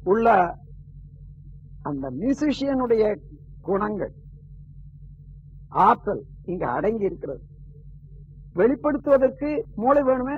உள்ள அந்த மியூசிஷியனுடைய குணங்கள் ஆற்றல் இங்க அடங்கி இருக்கிறது. வெளிப்படுத்துவதற்கு மூளை வேணுமே?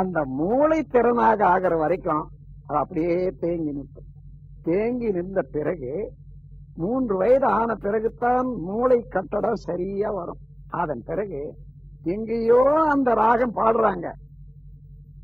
அந்த மூளை திறனாக ஆகிற வரைக்கும் அது அப்படியே தேங்கி நிற்கும். தேங்கி நின்ற பிறகு மூன்று வயது ஆன பிறகுதான் மூளை கட்டடம் சரியா வரும். அதன் பிறகு எங்கேயோ அந்த ராகம் பாடுறாங்க.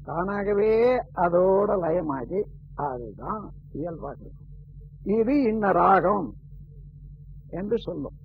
தானாகவே அதோட லயமாகி அதுதான் இயல்பாக இருக்கும். இது இன்ன ராகம் என்று சொல்லும்.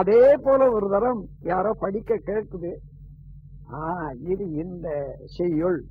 அதே போல ஒரு தரம் யாரோ படிக்க கேட்குது. ஆஹ் இது இந்த செய்யுள்.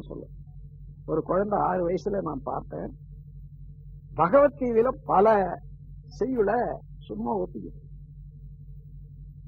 சொல்லு ஒரு குழந்தை ஆறு வயசுல நான் பார்த்தேன். பகவத்கீதையில பல செய்யுள சும்மா ஒப்பிக்குது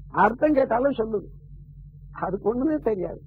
அர்த்தம் கேட்டாலும் சொல்லுது. அதுக்கு ஒண்ணுமே தெரியாது.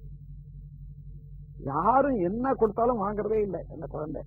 யாரும் என்ன கொடுத்தாலும் வாங்குறதே இல்லை அந்த குழந்தை.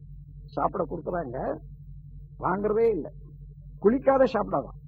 சாப்பிட கொடுக்குறாங்க வாங்குறதே இல்லை. குளிக்காத சாப்பிடாதான்.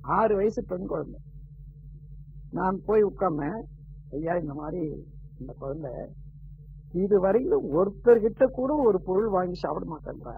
ஆறு வயசு பெண் குழந்தை. நான் போய் உட்காம ஐயா இந்த மாதிரி இந்த குழந்தை இதுவரையிலும் ஒருத்தர்கிட்ட கூட ஒரு பொருள் வாங்கி சாப்பிட மாட்டேன்றா.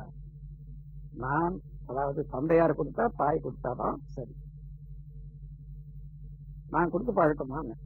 நான் அதாவது தந்தையார் கொடுத்தா தாய் கொடுத்தாதான் சரி. நான் கொடுத்து பழக்கமான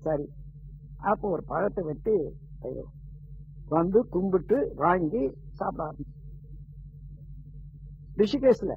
சரி. அப்போ ஒரு பழத்தை வெட்டி ஐயோ, வந்து கும்பிட்டு வாங்கி சாப்பிட ஆரம்பிச்சு ரிஷிகேஷ்ல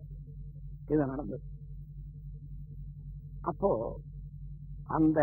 இது நடந்தது. அப்போ அந்த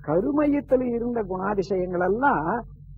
கருமையத்தில் இருந்த குணாதிசயங்கள் எல்லாம்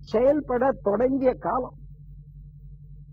செயல்பட தொடங்கிய காலம்.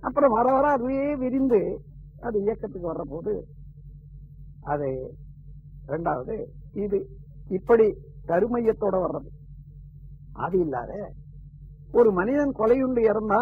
அப்புறம் வர வர அதுவே விரிந்து அது இயக்கத்துக்கு வர்ற போது அது ரெண்டாவது இது இப்படி கருமையத்தோட வர்றது. அது இல்லாத ஒரு மனிதன் கொலையுண்டு இறந்தா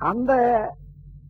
அந்த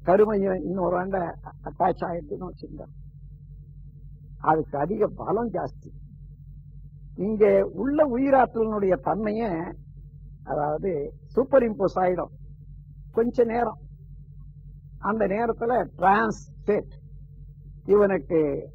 கருமையம் இன்னொரு ஆண்ட அட்டாச் ஆயிடுச்சுன்னு வச்சுங்க அதுக்கு அதிக பலம் ஜாஸ்தி. இங்க உள்ள உயிராற்றலினுடைய தன்மைய அதாவது சூப்பர் இம்போஸ் ஆயிடும். கொஞ்ச நேரம். அந்த நேரத்துல டிரான்ஸ்டேட் இவனுக்கு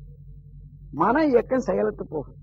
மன இயக்கம் செயலுக்கு போகும்.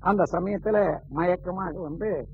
அந்த சமயத்துல மயக்கமாக வந்து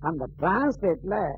அந்த டிரான்ஸ்லேட்ல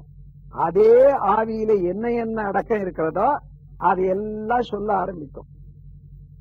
அதே ஆவியில என்ன என்ன அடக்கம் இருக்கிறதோ அது எல்லாம் சொல்ல ஆரம்பிக்கும்.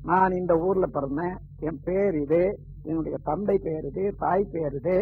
நான் இந்த ஊர்ல பிறந்தேன். என் பேர் இது என்னுடைய தந்தை பேர் இது தாய் பேர் இது.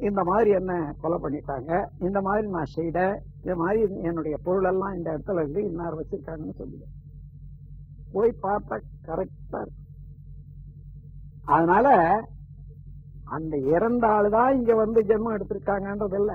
இந்த மாதிரி என்ன கொலை பண்ணிட்டாங்க இந்த மாதிரி நான் செய்தேன் இந்த மாதிரி என்னுடைய பொருளெல்லாம் இந்த இடத்துல இருந்து இன்னார் வச்சிருக்காங்கன்னு சொல்லுவேன் போய் பார்த்தா கரெக்டா அதனால அந்த இறந்த ஆளுதான் இங்க வந்து ஜென்மம் எடுத்திருக்காங்கன்றது இல்ல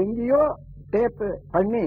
எங்கேயோ டேப்பு பண்ணி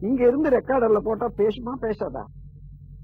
இங்க இருந்து ரெக்கார்டர்ல போட்டா பேசுமா பேசாதா?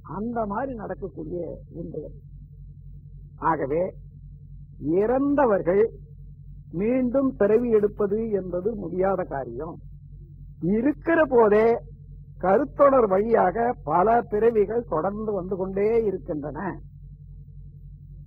அந்த மாதிரி நடக்கக்கூடிய உண்டு ஆகவே இறந்தவர்கள் மீண்டும் பிறவி எடுப்பது என்பது முடியாத காரியம். இருக்கிற போதே கருத்தொடர் வழியாக பல பிறவிகள் தொடர்ந்து வந்து கொண்டே இருக்கின்றன.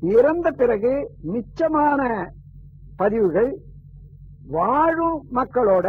இறந்த பிறகு மிச்சமான பதிவுகள் வாழும் மக்களோட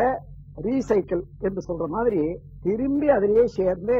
ரீசைக்கிள் என்று சொல்ற மாதிரி திரும்பி அதிலேயே சேர்ந்து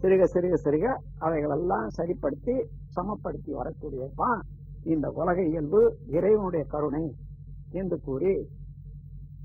சிறுக சிறுக சிறுக அவைகளெல்லாம் சரிப்படுத்தி சமப்படுத்தி வரக்கூடியதான் இந்த உலக இயல்பு இறைவனுடைய கருணை என்று கூறி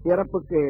பிறப்புக்கு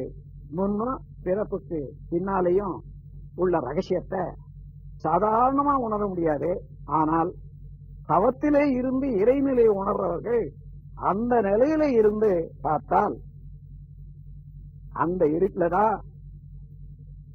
முன்னும் பிறப்புக்கு பின்னாலேயும் உள்ள ரகசியத்தை சாதாரணமா உணர முடியாது. ஆனால் தவத்திலே இருந்து இறைநிலை உணர்றவர்கள் அந்த நிலையில இருந்து பார்த்தால் அந்த இருட்டுலதான்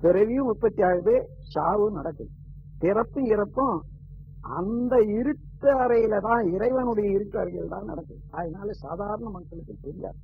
பிறவியும் உற்பத்தி ஆகுது சாவும் நடக்குது. பிறப்பும் இறப்பும் அந்த இருட்டு அறையில தான் இறைவனுடைய இருட்டு அறையில் தான் நடக்குது. அதனால சாதாரண மக்களுக்கு தெரியாது.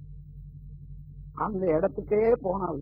அந்த இடத்துக்கே போனால்